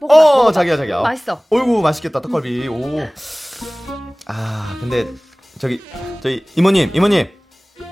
먹어봐, 어, 먹어봐. 자기야, 자기야. 어. 맛있어. 어이구, 맛있겠다, 떡갈비. 오. 아, 근데, 저기, 저희, 이모님, 이모님.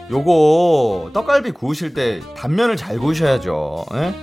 요거, 떡갈비 구우실 때 단면을 잘 구우셔야죠. 에?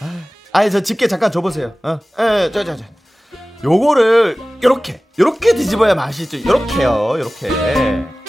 아, 아이, 저 집게 잠깐 줘 보세요. 어, 에, 저, 저, 저. 요거를, 요렇게, 요렇게 뒤집어야 맛있죠. 요렇게요, 요렇게.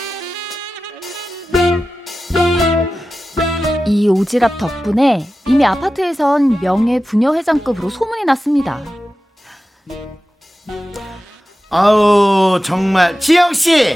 이 오지랖 덕분에 이미 아파트에선 명예 부녀 회장급으로 소문이 났습니다. 아우 정말 지영 씨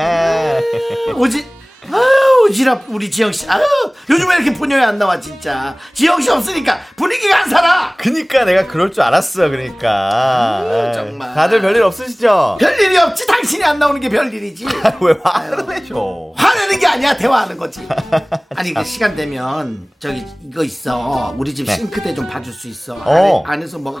오지 아유 지랍 우리 지영 씨. 아유 요즘 왜 이렇게 분녀에 안 나와 진짜. 지영 씨 없으니까 분위기가 안 살아. 그니까 내가 그럴 줄 알았어. 그러니까. 아유, 정말. 다들 별일 없으시죠? 별일이 없지 당신이 안 나오는 게 별일이지. 왜 화를 내죠? 화내는 게 아니야 대화하는 거지. 아니 그 시간 되면 저기 이거 있어. 우리 집 네. 싱크대 좀 봐줄 수 있어. 어. 안에, 안에서 뭐가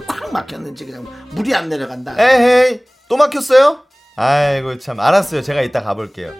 콱 막혔는지 그냥 물이 안 내려간다. 에헤이 또 막혔어요? 아이고 참 알았어요. 제가 이따 가볼게요.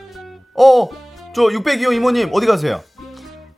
어, 저 602호 이모님 어디 가세요?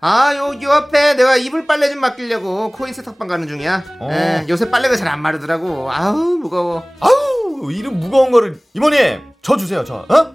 아, 요, 요 앞에 내가 이불 빨래 좀 맡기려고 코인 세탁방 가는 중이야. 어. 예, 요새 빨래가 잘 안 마르더라고. 아우, 무거워. 아우 이런 무거운 거를 이모님 저 주세요 저. 어?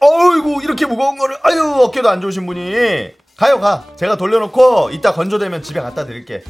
어이구 이렇게 무거운 거를 아유 어깨도 안 좋으신 분이 가요 가. 제가 돌려놓고 이따 건조되면 집에 갖다 드릴게.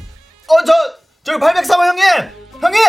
어 저 저기 803호 형님 형님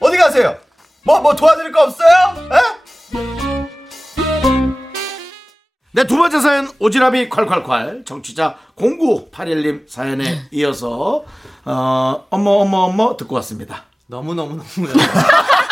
어디 가세요? 뭐뭐 도와드릴 거 없어요? 에? 네, 두 번째 사연 오지랖이 콸콸콸 정취자 0981님 사연에 이어서 어, 어머 어머 어머 듣고 왔습니다. 너무너무너무요.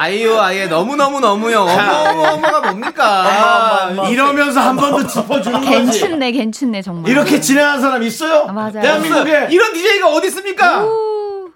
아이요, 아예 너무너무너무요. 어머어머가 뭡니까? 이러면서 한 번 더 짚어주는 거지. 괜찮네, 괜찮네, 정말. 이렇게 진행한 사람 있어요? 아, 맞아요. 대한민국에 이런 DJ가 어디 있습니까?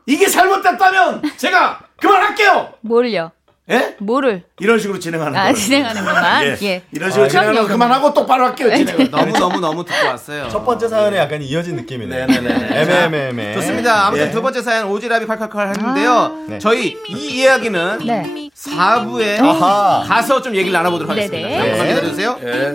이게 잘못됐다면 제가 그만할게요. 뭘요? 예? 뭐를? 이런 식으로 진행하는 아, 거예요. 진행하는구만. 예. 예. 이런 식으로 진행하는 거 그만하고 똑바로 할게요. 진행을. 너무 너무 너무 듣고 왔어요. 첫 번째 사연에 약간 이어진 느낌이네. 네네네. 애매애매애매. 좋습니다. 아무튼 예. 두 번째 사연 오지랅이 칼칼칼 했는데요. 네. 저희 이 이야기는 네. 4부에 아하. 가서 좀 얘기를 나눠보도록 하겠습니다. 네네. 잠깐만 네. 기다려주세요. 예.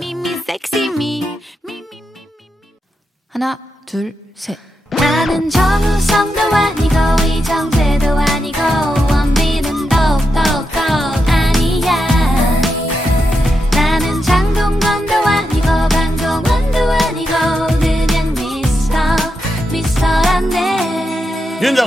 하나, 둘, 셋. 나는 정우성도 아니고 이정재도 아니고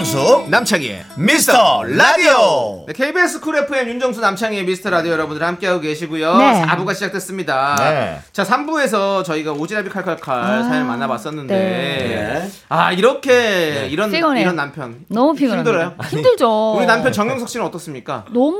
윤정수 남창희의 미스터 라디오. 네, KBS 쿨 FM 윤정수 남창희의 미스터 라디오 여러분들 함께하고 계시고요. 네. 4부가 시작됐습니다. 네. 자, 3부에서 저희가 오지랖이 칼칼칼 사연 만나봤었는데 네. 아, 이렇게 이런 피곤해요. 이런 남편 너무 피곤합니다. 힘들어요? 힘들죠. 우리 남편 정영석 씨는 어떻습니까? 너무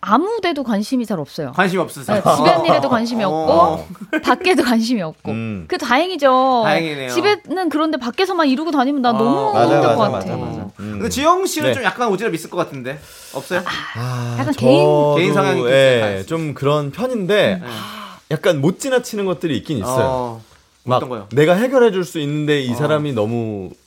아무 데도 관심이 잘 없어요. 관심 없으세요? 네, 집안일에도 관심이 없고 어. 밖에도 관심이 없고 음. 그 다행이죠. 다행이네요. 집에는 그런데 밖에서만 이루고 다니면 나 어. 너무 힘들 맞아요, 것 같아. 맞아요. 음. 근데 지영 씨는 네. 좀 약간 오지랖 있을 것 같은데 없어요? 아, 약간 저도, 개인- 개인 성향이 좀 예. 좀 그런 편인데 아, 약간 못 지나치는 것들이 있긴 있어요. 어, 막 어떤 거요? 내가 해결해 줄 수 있는데 이 사람이 너무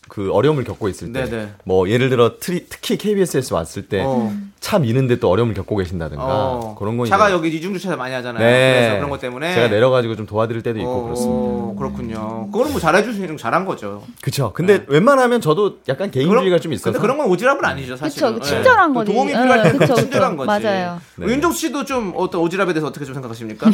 그 어려움을 겪고 있을 때, 네네. 뭐 예를 들어 트리, 특히 KBS에서 왔을 때차 어. 미는데 또 어려움을 겪고 계신다든가 어. 그런 거 차가 이제 여기 이중 주차 많이 하잖아요. 네. 그래서 그런 것 때문에 제가 내려가지고 좀 도와드릴 때도 있고 어, 그렇습니다. 그렇군요. 그거는 뭐 잘해주시는 거 잘한 거죠. 그쵸. 근데 웬만하면 저도 약간 개인주의가 좀 있어서 근데 그런 건 오지랖은 아니죠, 사실. 그쵸, 친절한 거지. 도움이 필요할 때 예, 그쵸, 친절한. 거지. 맞아요. 네. 윤종 씨도 좀 어떤 오지랖에 대해서 어떻게 좀 생각하십니까?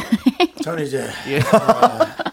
저는 이제 예.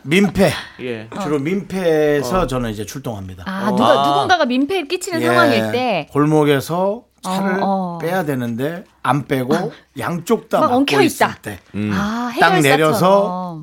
민폐 예. 주로 민폐에서 저는 이제 출동합니다. 아, 누가 누군가가 민폐를 끼치는 상황일 때 골목에서 차를 어, 어. 빼야 되는데 안 빼고 양쪽 다 엉켜 있을 있다. 때. 아, 딱 해결사처럼. 내려서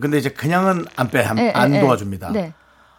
근데 이제 그냥은 안 빼, 안, 예, 안 예, 예. 도와줍니다. 네.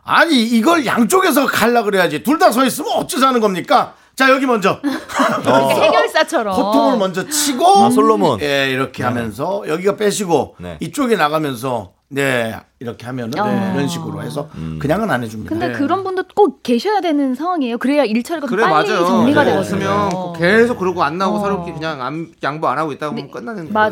아니 이걸 양쪽에서 갈라 그래야지 둘 다 서 있으면 어쩌자는 겁니까? 자 여기 먼저 그러니까 해결사처럼. 호통을 먼저 치고 아, 솔로몬. 예 이렇게 하면서 여기가 빼시고 네. 이쪽이 나가면서 네 이렇게 하면은 어. 이런 식으로 해서 음. 그냥은 안 해줍니다. 근데 네. 그런 분도 꼭 계셔야 되는 상황이에요. 그래야 일 처리가 좀 그래 빨리 맞아요. 정리가 네. 되거든요. 없으면 계속 그러고 안 나오고 어. 서로 그냥 안, 양보 안 하고 있다 보면 끝나는 맞아요.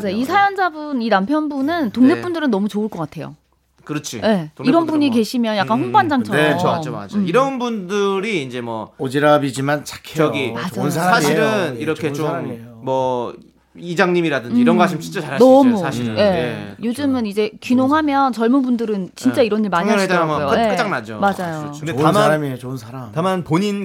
거거든요. 이 사연자분, 이 남편분은 동네 네. 분들은 너무 좋을 것 같아요. 그렇지. 네. 동네 이런 분들은 분이 뭐- 계시면 약간 음, 홍반장처럼. 네, 맞아 맞아 맞아. 음. 이런 분들이 이제 뭐 오지랖이지만 착해요. 저기 맞아요. 좋은 사람이에요. 사실은 예, 이렇게 좋은 사람이에요. 좀 뭐 이장님이라든지 이런 거 하시면 진짜 음. 있어요. 사실은. 예. 예. 요즘은 이제 귀농하면 젊은 분들은 진짜 예. 이런 일 많이 하시더라고요. 끝- 예. 끝장나죠. 맞아요. 그렇죠. 근데 좋은 다만 사람이에요. 좋은 사람. 다만 본인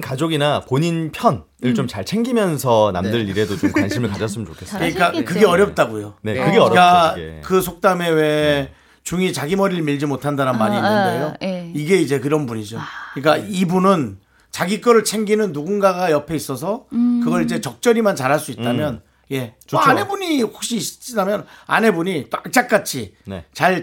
가족이나 본인 편을 좀잘 챙기면서 남들 일에도 좀 관심을 가졌으면 좋겠어요. 잘 그러니까. 그게 어렵다고요. 네, 네. 그게 그러니까 어렵죠. 그게. 그 속담에 왜 중이 자기 머리를 밀지 못한다는 말이 아, 있는데요. 아, 예. 이게 이제 그런 분이죠. 그러니까 이분은 자기 거를 챙기는 누군가가 옆에 있어서 음. 그걸 이제 적절히만 잘할 수 있다면 예. 뭐 좋죠. 아내분이 혹시 있다면 아내분이 딱짝같이 네. 잘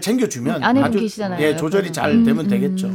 챙겨주면 음, 아내분 아주 계시잖아요, 예. 조절이 잘 되면 되겠죠.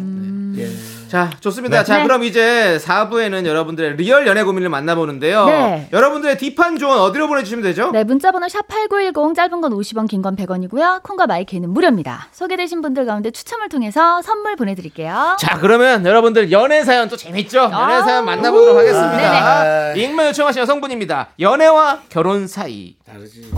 예. 자, 좋습니다. 자, 네. 그럼 이제 4부에는 여러분들의 real 연애 고민을 만나보는데요. 네. 여러분들의 deep한 조언 어디로 보내주시면 되죠? 네, 문자번호 샵8910 짧은 건 50원, 긴 건 100원이고요. 콩과 마이크는 무료입니다. 소개되신 분들 가운데 추첨을 통해서 선물 보내드릴게요. 자, 그러면 여러분들 연애 사연 또 재밌죠? 연애 아, 사연 만나보도록 하겠습니다. 네네. 익명 요청하신 여성분입니다. 연애와 결혼 사이. 다르지.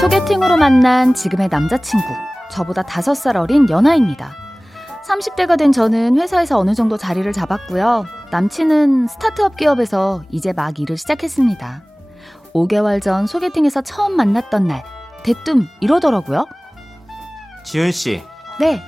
소개팅으로 만난 지금의 남자친구. 저보다 5살 어린 연하입니다. 30대가 된 저는 회사에서 어느 정도 자리를 잡았고요. 남친은 스타트업 기업에서 이제 막 일을 시작했습니다. 5개월 전 소개팅에서 처음 만났던 날, 대뜸 이러더라고요. 지은 씨, 네,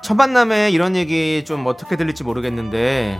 첫 만남에 이런 얘기 좀 어떻게 들릴지 모르겠는데,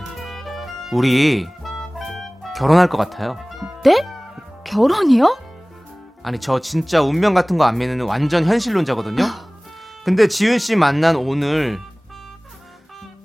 우리 결혼할 것 같아요. 네? 결혼이요? 아니, 저 진짜 운명 같은 거 안 믿는 완전 현실론자거든요? 근데 지은 씨 만난 오늘,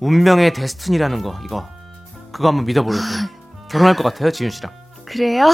운명의 데스티니라는 거, 이거. 그거 한번 믿어보려고. 결혼할 것 같아요, 지은 씨랑. 그래요?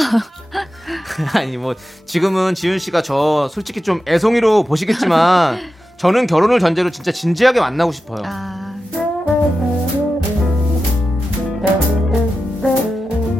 아니 뭐 지금은 지윤 씨가 저 솔직히 좀 애송이로 보시겠지만 저는 결혼을 전제로 진짜 진지하게 만나고 싶어요. 아.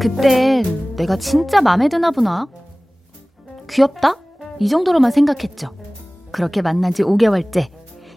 그땐 내가 진짜 마음에 드나 보나? 귀엽다? 이 정도로만 생각했죠. 그렇게 만난 지 5개월째.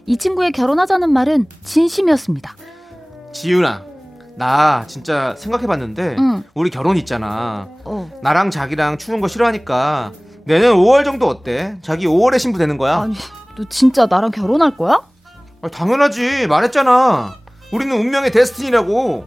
이 친구의 결혼하자는 말은 진심이었습니다. 지윤아, 나 진짜 생각해봤는데 응. 우리 결혼 있잖아. 어. 나랑 자기랑 추운 거 싫어하니까 내년 5월 정도 어때? 자기 5월에 신부 되는 거야? 아니, 너 진짜 나랑 결혼할 거야? 아, 당연하지. 말했잖아. 우리는 운명의 데스티니라고.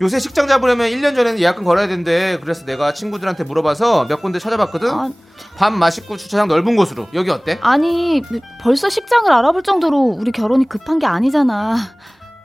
요새 식장 잡으려면 1년 전에는 예약금 걸어야 된대. 그래서 내가 친구들한테 물어봐서 몇 군데 찾아봤거든. 아, 밥 맛있고 주차장 넓은 곳으로. 여기 어때? 아니, 벌써 식장을 알아볼 정도로 우리 결혼이 급한 게 아니잖아.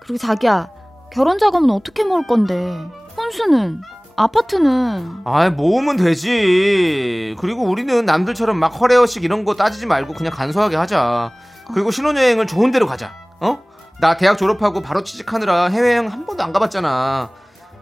그리고 자기야, 결혼 자금은 어떻게 모을 건데? 혼수는? 아파트는? 아, 모으면 되지. 그리고 우리는 남들처럼 막 허례허식 이런 거 따지지 말고 그냥 간소하게 하자. 그리고 신혼여행을 좋은 데로 가자. 어? 나 대학 졸업하고 바로 취직하느라 해외여행 한 번도 안 가봤잖아.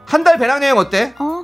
한 달 배낭여행 어때? 어?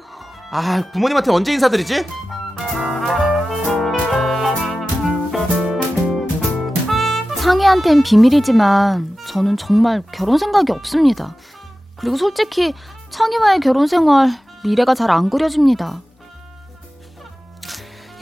아, 부모님한테 언제 인사드리지? 상희한텐 비밀이지만 저는 정말 결혼 생각이 없습니다. 그리고 솔직히 창희와의 결혼 생활 미래가 잘 안 그려집니다.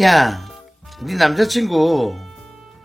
야, 네 남자친구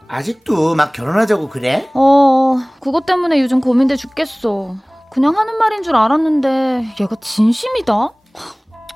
아직도 막 결혼하자고 그래? 어, 그것 때문에 요즘 고민돼 죽겠어. 그냥 하는 말인 줄 알았는데 얘가 진심이다.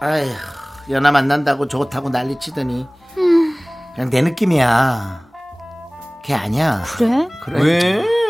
아휴, 연하 만난다고 좋다고 난리치더니 그냥 내 느낌이야. 걔 아니야. 그래? 그래.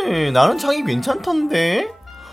왜? 나는 창이 괜찮던데.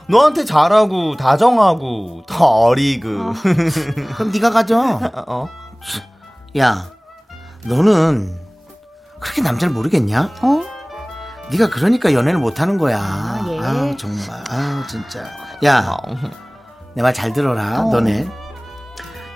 너한테 잘하고 다정하고 더 어리고. 그럼 네가 가져. 어? 야, 너는 그렇게 남자를 모르겠냐? 어? 네가 그러니까 연애를 못 하는 거야. 아, 예. 아, 정말. 아, 진짜. 야, 내 말 잘 들어라. 어. 너네.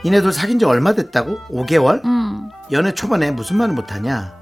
니네도 사귄 지 얼마 됐다고? 5개월? 음. 연애 초반에 무슨 말을 못 하냐?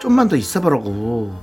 좀만 더 있어보라고.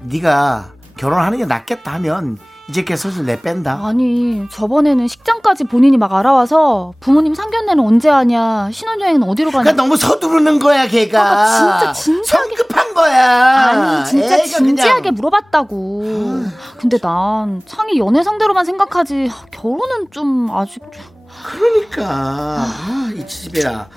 네가 결혼하는 게 낫겠다 하면 이제 걔 슬슬 내 뺀다. 아니 저번에는 식장까지 본인이 막 알아와서 부모님 상견례는 언제 하냐 신혼여행은 어디로 가냐 그러니까 너무 서두르는 거야, 걔가. 아, 진짜 진지하게- 성급한 거야. 아니 진짜 진지하게 그냥- 물어봤다고 근데 난 창이 연애 상대로만 생각하지 결혼은 좀 아직 좀- 그러니까 아, 이 집이야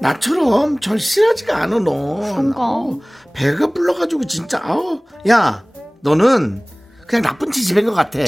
나처럼 절실하지가 않아 너 그런가? 어, 배가 불러가지고 진짜 아우 야 너는 그냥 나쁜 지집인 것 같아.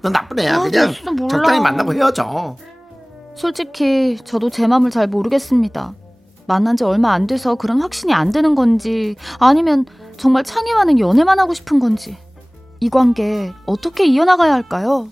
넌 나쁜 애야. 아, 그냥. 적당히 만나고 헤어져. 솔직히 저도 제 마음을 잘 모르겠습니다. 만난 지 얼마 안 돼서 그런 확신이 안 드는 건지 아니면 정말 창희와는 연애만 하고 싶은 건지. 이 관계 어떻게 이어나가야 할까요?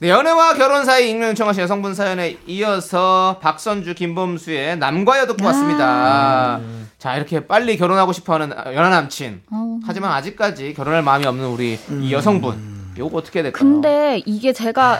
네, 연애와 결혼 사이 익명 요청하신 여성분 사연에 이어서 박선주, 김범수의 남과여 듣고 왔습니다. 자, 이렇게 빨리 결혼하고 싶어하는 연하 남친. 어. 하지만 아직까지 결혼할 마음이 없는 우리 이 여성분. 요거 어떻게 될까요? 근데 이게 제가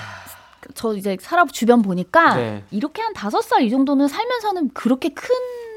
저 이제 사람 주변 보니까 네. 이렇게 한 다섯 살 이 정도는 살면서는 그렇게 큰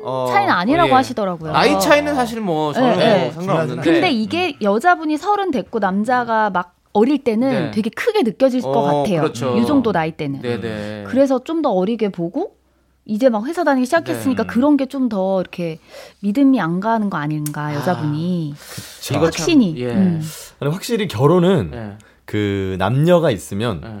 어, 차이는 아니라고 예. 하시더라고요. 나이 차이는 사실 뭐 저는 네, 뭐 네. 상관없는데. 근데 이게 여자분이 서른 됐고 남자가 막 어릴 때는 네. 되게 크게 느껴질 것 어, 같아요. 그렇죠. 이 정도 나이 때는. 네네. 그래서 좀 더 어리게 보고 이제 막 회사 다니기 시작했으니까 네. 그런 게 좀 더 이렇게 믿음이 안 가는 거 아닌가 여자분이 이거 참- 확신이. 예. 음. 아니, 확실히 결혼은 예. 그 남녀가 있으면 네.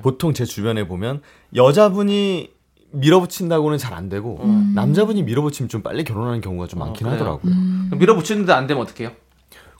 보통 제 주변에 보면 여자분이 밀어붙인다고는 잘 안 되고 음. 남자분이 밀어붙이면 좀 빨리 결혼하는 경우가 좀 많긴 어? 하더라고요. 음. 밀어붙이는데 안 되면 어떡해요?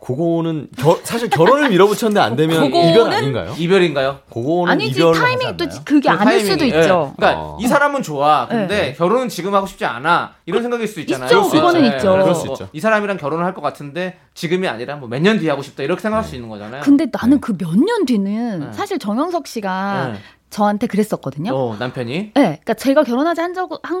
그거는 겨- 사실 결혼을 밀어붙였는데 안 되면 이별 아닌가요? 이별인가요? 그거는 아니지 타이밍이 또? 그게 그 아닐 수도 타이밍이. 있죠. 예. 그러니까 어. 이 사람은 좋아. 근데 네. 결혼은 지금 하고 싶지 않아. 이런 생각일 수 있잖아요. 있죠. 그거는 예. 있죠. 그래서 그럴 수 있죠. 이 사람이랑 결혼을 할 것 같은데 지금이 아니라 뭐 몇 년 뒤에 하고 싶다. 이렇게 생각할 수 있는 거잖아요. 근데 나는 그몇 년 뒤는 네. 사실 정영석 씨가 네. 저한테 그랬었거든요. 어, 남편이 네, 그러니까 제가 결혼하지 한 적 한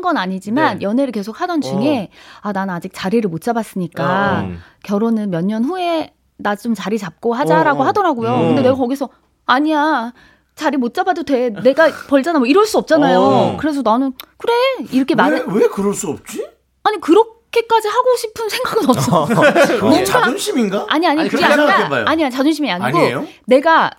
건 아니지만 네. 연애를 계속 하던 중에 아 나는 아직 자리를 못 잡았으니까 어. 음. 결혼은 몇 년 후에 나 좀 자리 잡고 하자라고 어, 어. 하더라고요. 음. 근데 내가 거기서 아니야 자리 못 잡아도 돼 내가 벌잖아 뭐 이럴 수 없잖아요. 어. 그래서 나는 그래 이렇게 왜, 말을 왜 그럴 수 없지? 아니 그렇게 까지 하고 싶은 생각은 없어. 그게 뭔가- 자존심인가? 아니 아니 아니, 그게 아니라. 아니야 자존심이 아니고 아니에요? 내가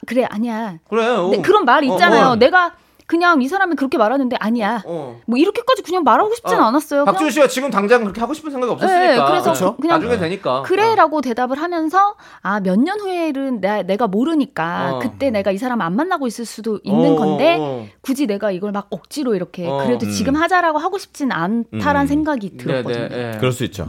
그래 아니야 그래요. 네, 그런 말 있잖아요. 어, 어. 내가 그냥 이 사람이 그렇게 말하는데 아니야. 어. 뭐 이렇게까지 그냥 말하고 싶진 어. 않았어요. 박준 씨가 지금 당장 그렇게 하고 싶은 생각이 없었으니까. 네, 그래서 그렇죠? 그냥 나중에 되니까. 그래라고 대답을 하면서 아 몇 년 후에는 내, 내가 모르니까 어. 그때 내가 이 사람 안 만나고 있을 수도 있는 어, 건데 어. 굳이 내가 이걸 막 억지로 이렇게 어. 그래도 음. 지금 하자라고 하고 싶진 않다라는 음. 생각이 네, 들었거든요. 네, 네. 그럴 수 있죠.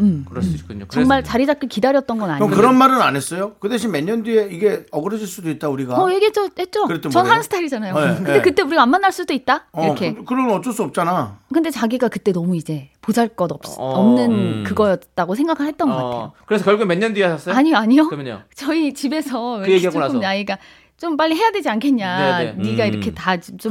음. 그럴 수 있군요. 정말 그래서- 자리 잡기 기다렸던 건 아니에요. 그런 말은 안 했어요? 그 대신 몇 년 뒤에 이게 억울해질 수도 있다 우리가. 어 얘기했죠, 했죠. 그랬더니 전 뭐래요? 하는 스타일이잖아요. 네, 근데 네. 그때 우리가 안 만날 수도 있다. 어, 이렇게. 그, 그건 어쩔 수 없잖아. 근데 자기가 그때 너무 이제 보잘것 없, 어, 없는 음. 그거였다고 생각을 했던 것 어, 같아요. 그래서 결국 몇 년 뒤에 하셨어요? 아니요, 아니요. 그러면요. 저희 집에서 그 얘기하고 조금 나서. 나이가 좀 빨리 해야 되지 않겠냐. 네, 네. 네가 음. 이렇게 다 좀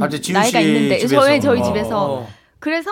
나이가 씨 있는데 집에서. 저희 저희 어, 집에서 어. 그래서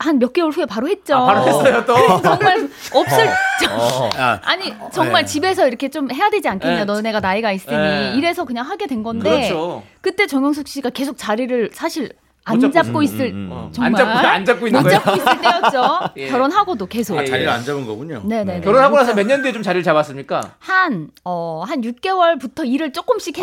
한몇 개월 후에 바로 했죠. 아, 바로 했어요 또. 정말 없을 어. 야, 아니 정말 네. 집에서 이렇게 좀 해야 되지 않겠냐 네. 너네가 나이가 있으니 네. 이래서 그냥 하게 된 건데 그렇죠. 그때 정영숙 씨가 계속 자리를 사실 안못 잡고 잡고 있을 음, 음, 음. 어. 정말 안 잡고 안 잡고 있는 못 거예요. 잡고 있을 때였죠. 예. 결혼하고도 계속. 아, 자리를 예. 안 잡은 거군요. 네네. 결혼하고 나서 몇 년 뒤에 좀 자리를 잡았습니까? 한, 어, 한 6개월부터 일을 조금씩 아,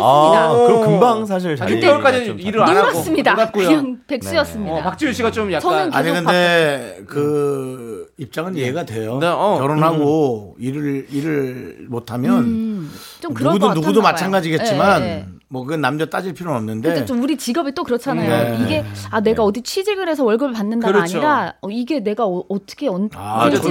했습니다. 그럼 금방 사실 한 자리 6개월까지 좀 일을 안 하고 놀았습니다. 놀았고요. 그냥 백수였습니다. 어, 박지윤 씨가 좀 약간 저는 아니 근데 그 입장은 이해가 돼요. 네, 어. 결혼하고 일을 일을 못 하면 음, 좀 그런 누구도 것 누구도. 마찬가지겠지만 예, 예. 뭐 그건 남녀 따질 필요는 없는데 근데 좀 우리 직업이 또 그렇잖아요. 네. 이게 아 내가 어디 취직을 해서 월급을 받는다가 그렇죠. 아니라 어, 이게 내가 어, 떻게 언 아, 맞아, 될지를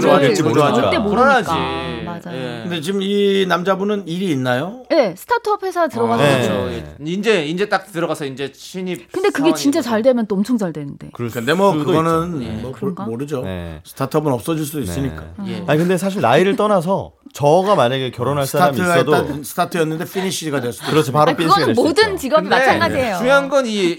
구조화될지 모르니까. 절대 불안하지. 모르니까. 맞아요. 예. 근데 지금 이 남자분은 일이 있나요? 네, 스타트업 회사 들어가서 네. 그렇죠. 예. 이제 이제 딱 들어가서 이제 신입. 근데 그게 진짜. 잘 되면 또 엄청 잘 되는데. 그럴 근데 뭐 그거는. 뭐 예. 그런가? 모르죠. 네. 스타트업은 없어질 수도 있으니까. 예. 아니 근데 사실 나이를 떠나서 저가 만약에 결혼할 사람이 스타트가 있어도 일단 스타트였는데 피니시가 될 수도 그렇죠 바로 아니, 삐지게 그거는 모든. 직업이 마찬가지예요. 중요한 건 이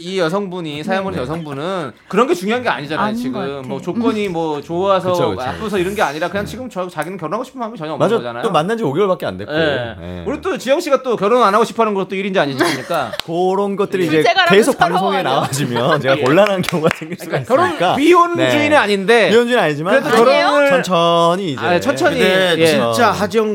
이 여성분이 사연보는 네. 여성분은 그런 게 중요한 게 아니잖아요. 지금. 뭐 조건이 뭐 좋아서 그쵸, 그쵸. 아파서 이런 게 아니라 그냥 지금 저 자기는 결혼하고 싶은 마음이 전혀 없는 맞아 거잖아요. 또 만난 지 5개월밖에 안 됐고 예. 예. 우리 또 지영 씨가 또 결혼 안 하고 싶어 하는 것도 일인지 아니십니까? 그런 것들이 이제 계속 방송에. 나와지면 제가 곤란한 경우가 생길 수가 그러니까 결혼 있으니까 비혼주의는 네. 아닌데 비혼주의는 아니지만 그래도 결혼을 천천히 이제 아, 천천히. 예. 진짜 하지영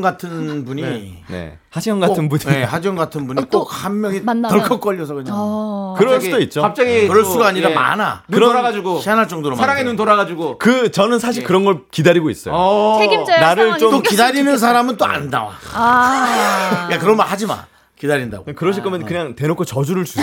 같은 분이 네 하지영 같은 꼭, 분이 네, 하지영 같은 분이 어, 또꼭한 명이 만나면? 덜컥 걸려서 그냥 어. 그럴 수도 있죠. 갑자기 그럴 또, 수가 아니라 예. 많아. 눈 그런- 돌아가지고 희한할 정도로 사랑의 많아요. 눈 돌아가지고 그 저는 사실 예. 그런 걸 기다리고 있어요. 어. 책임져야 나를 좀 또 기다리는. 사람은 또 안 나와. 아. 야 그러면 하지 마. 기다린다고. 그러실 거면 그냥 대놓고 저주를 돼요.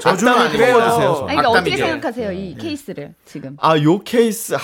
저주는 아니고. 아니, 그러니까. 어떻게 생각하세요 이 케이스를 지금? 아, 요 케이스, 아,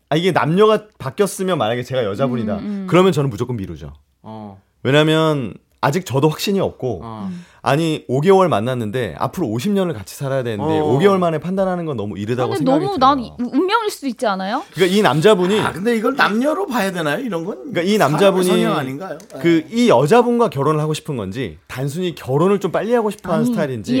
아, 이게 남녀가 바뀌었으면 만약에 제가 여자분이다. 음, 그러면 저는 무조건 미루죠. 어. 왜냐면, 아직 저도 확신이 없고, 어. 아니, 5개월 만났는데, 앞으로 50년을 같이 살아야 되는데, 어. 5개월 만에 판단하는 건 너무 이르다고 근데 생각이 너무 들어요. 난 이- 운명일 수도 있지 않아요? 그러니까 이 남자분이, 아 근데 이걸 남녀로 봐야 되나요? 이런 건? 그러니까 이 남자분이, 사람의 성향 아닌가요? 그, 이 여자분과 결혼을 하고 싶은 건지, 단순히 결혼을 좀 빨리 하고 싶어 하는 아니, 스타일인지. 이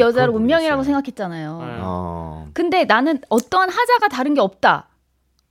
여자를 운명이라고. 생각했잖아요. 네. 어. 근데 나는 어떠한 하자가 다른 게 없다.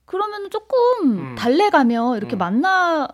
그러면 조금 음. 달래가며 이렇게 음. 만나면?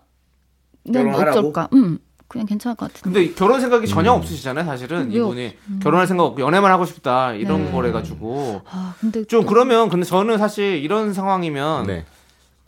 어쩔까? 음, 그냥 괜찮을 것 같은데. 근데 결혼 생각이 전혀 없으시잖아요, 사실은 왜요? 이분이 결혼할 생각 없고 연애만 하고 싶다 이런 네. 거래 가지고 아, 근데 좀 또- 그러면 근데 저는 사실 이런 상황이면 네.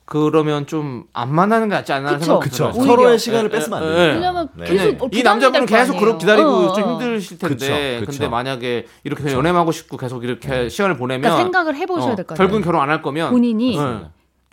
그러면 좀 안 만나는 게 낫지 않나. 생각 그쵸. 들어요. 서로의 시간을 뺏으면 안 돼요. 왜냐면 네. 계속 뭐이 남자분은 계속. 그렇게 기다리고 어, 좀 어. 힘드실 텐데 그쵸, 그쵸. 근데 만약에 이렇게 연애하고 싶고 계속 이렇게 시간을 보내면 그러니까 생각을 해보셔야 어, 될거 아니에요. 결국은 결혼 안 할 거면 본인이 네. 좀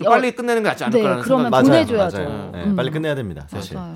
빨리 끝내는 게 낫지 않을까라는 네, 그러면 생각이 보내-. 보내줘야죠. 맞아요. 네, 음. 빨리 끝내야 됩니다. 사실. 맞아요.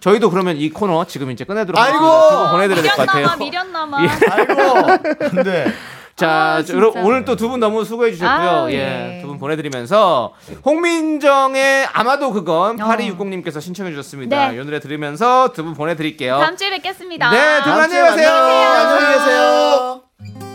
저희도 그러면 이 코너 지금 이제 끝내도록 아이고! 하겠습니다. 두분 보내드려야 될 것 같아요. 미련남아. 예. 아이고. 근데 자, 아. 오늘 또 두 분 너무 수고해 주셨고요. 아, 예. 예. 두 분 보내드리면서 홍민정의 아마도 그건 어. 8260님께서 신청해 주셨습니다. 네. 이 노래 들으면서 두 분 보내드릴게요. 다음 주에 뵙겠습니다. 네, 두분 다음 주에 안녕히 가세요. 만나요. 안녕히 계세요.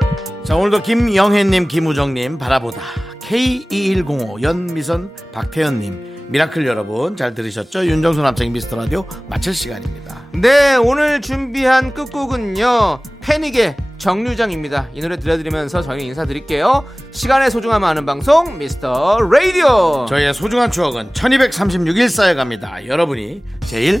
자 오늘도 김영혜님 김우정님 바라보다 K2105 연미선 박태현님 미라클 여러분 잘 들으셨죠 윤정수 남창희 미스터 라디오 마칠 시간입니다 네, 오늘 준비한 끝곡은요. 패닉의 정류장입니다. 이 노래 들려드리면서 저희는 인사드릴게요. 시간의 소중함을 아는 방송 미스터 라디오. 저희의 소중한 추억은 1236일 쌓여갑니다 여러분이 제일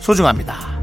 소중합니다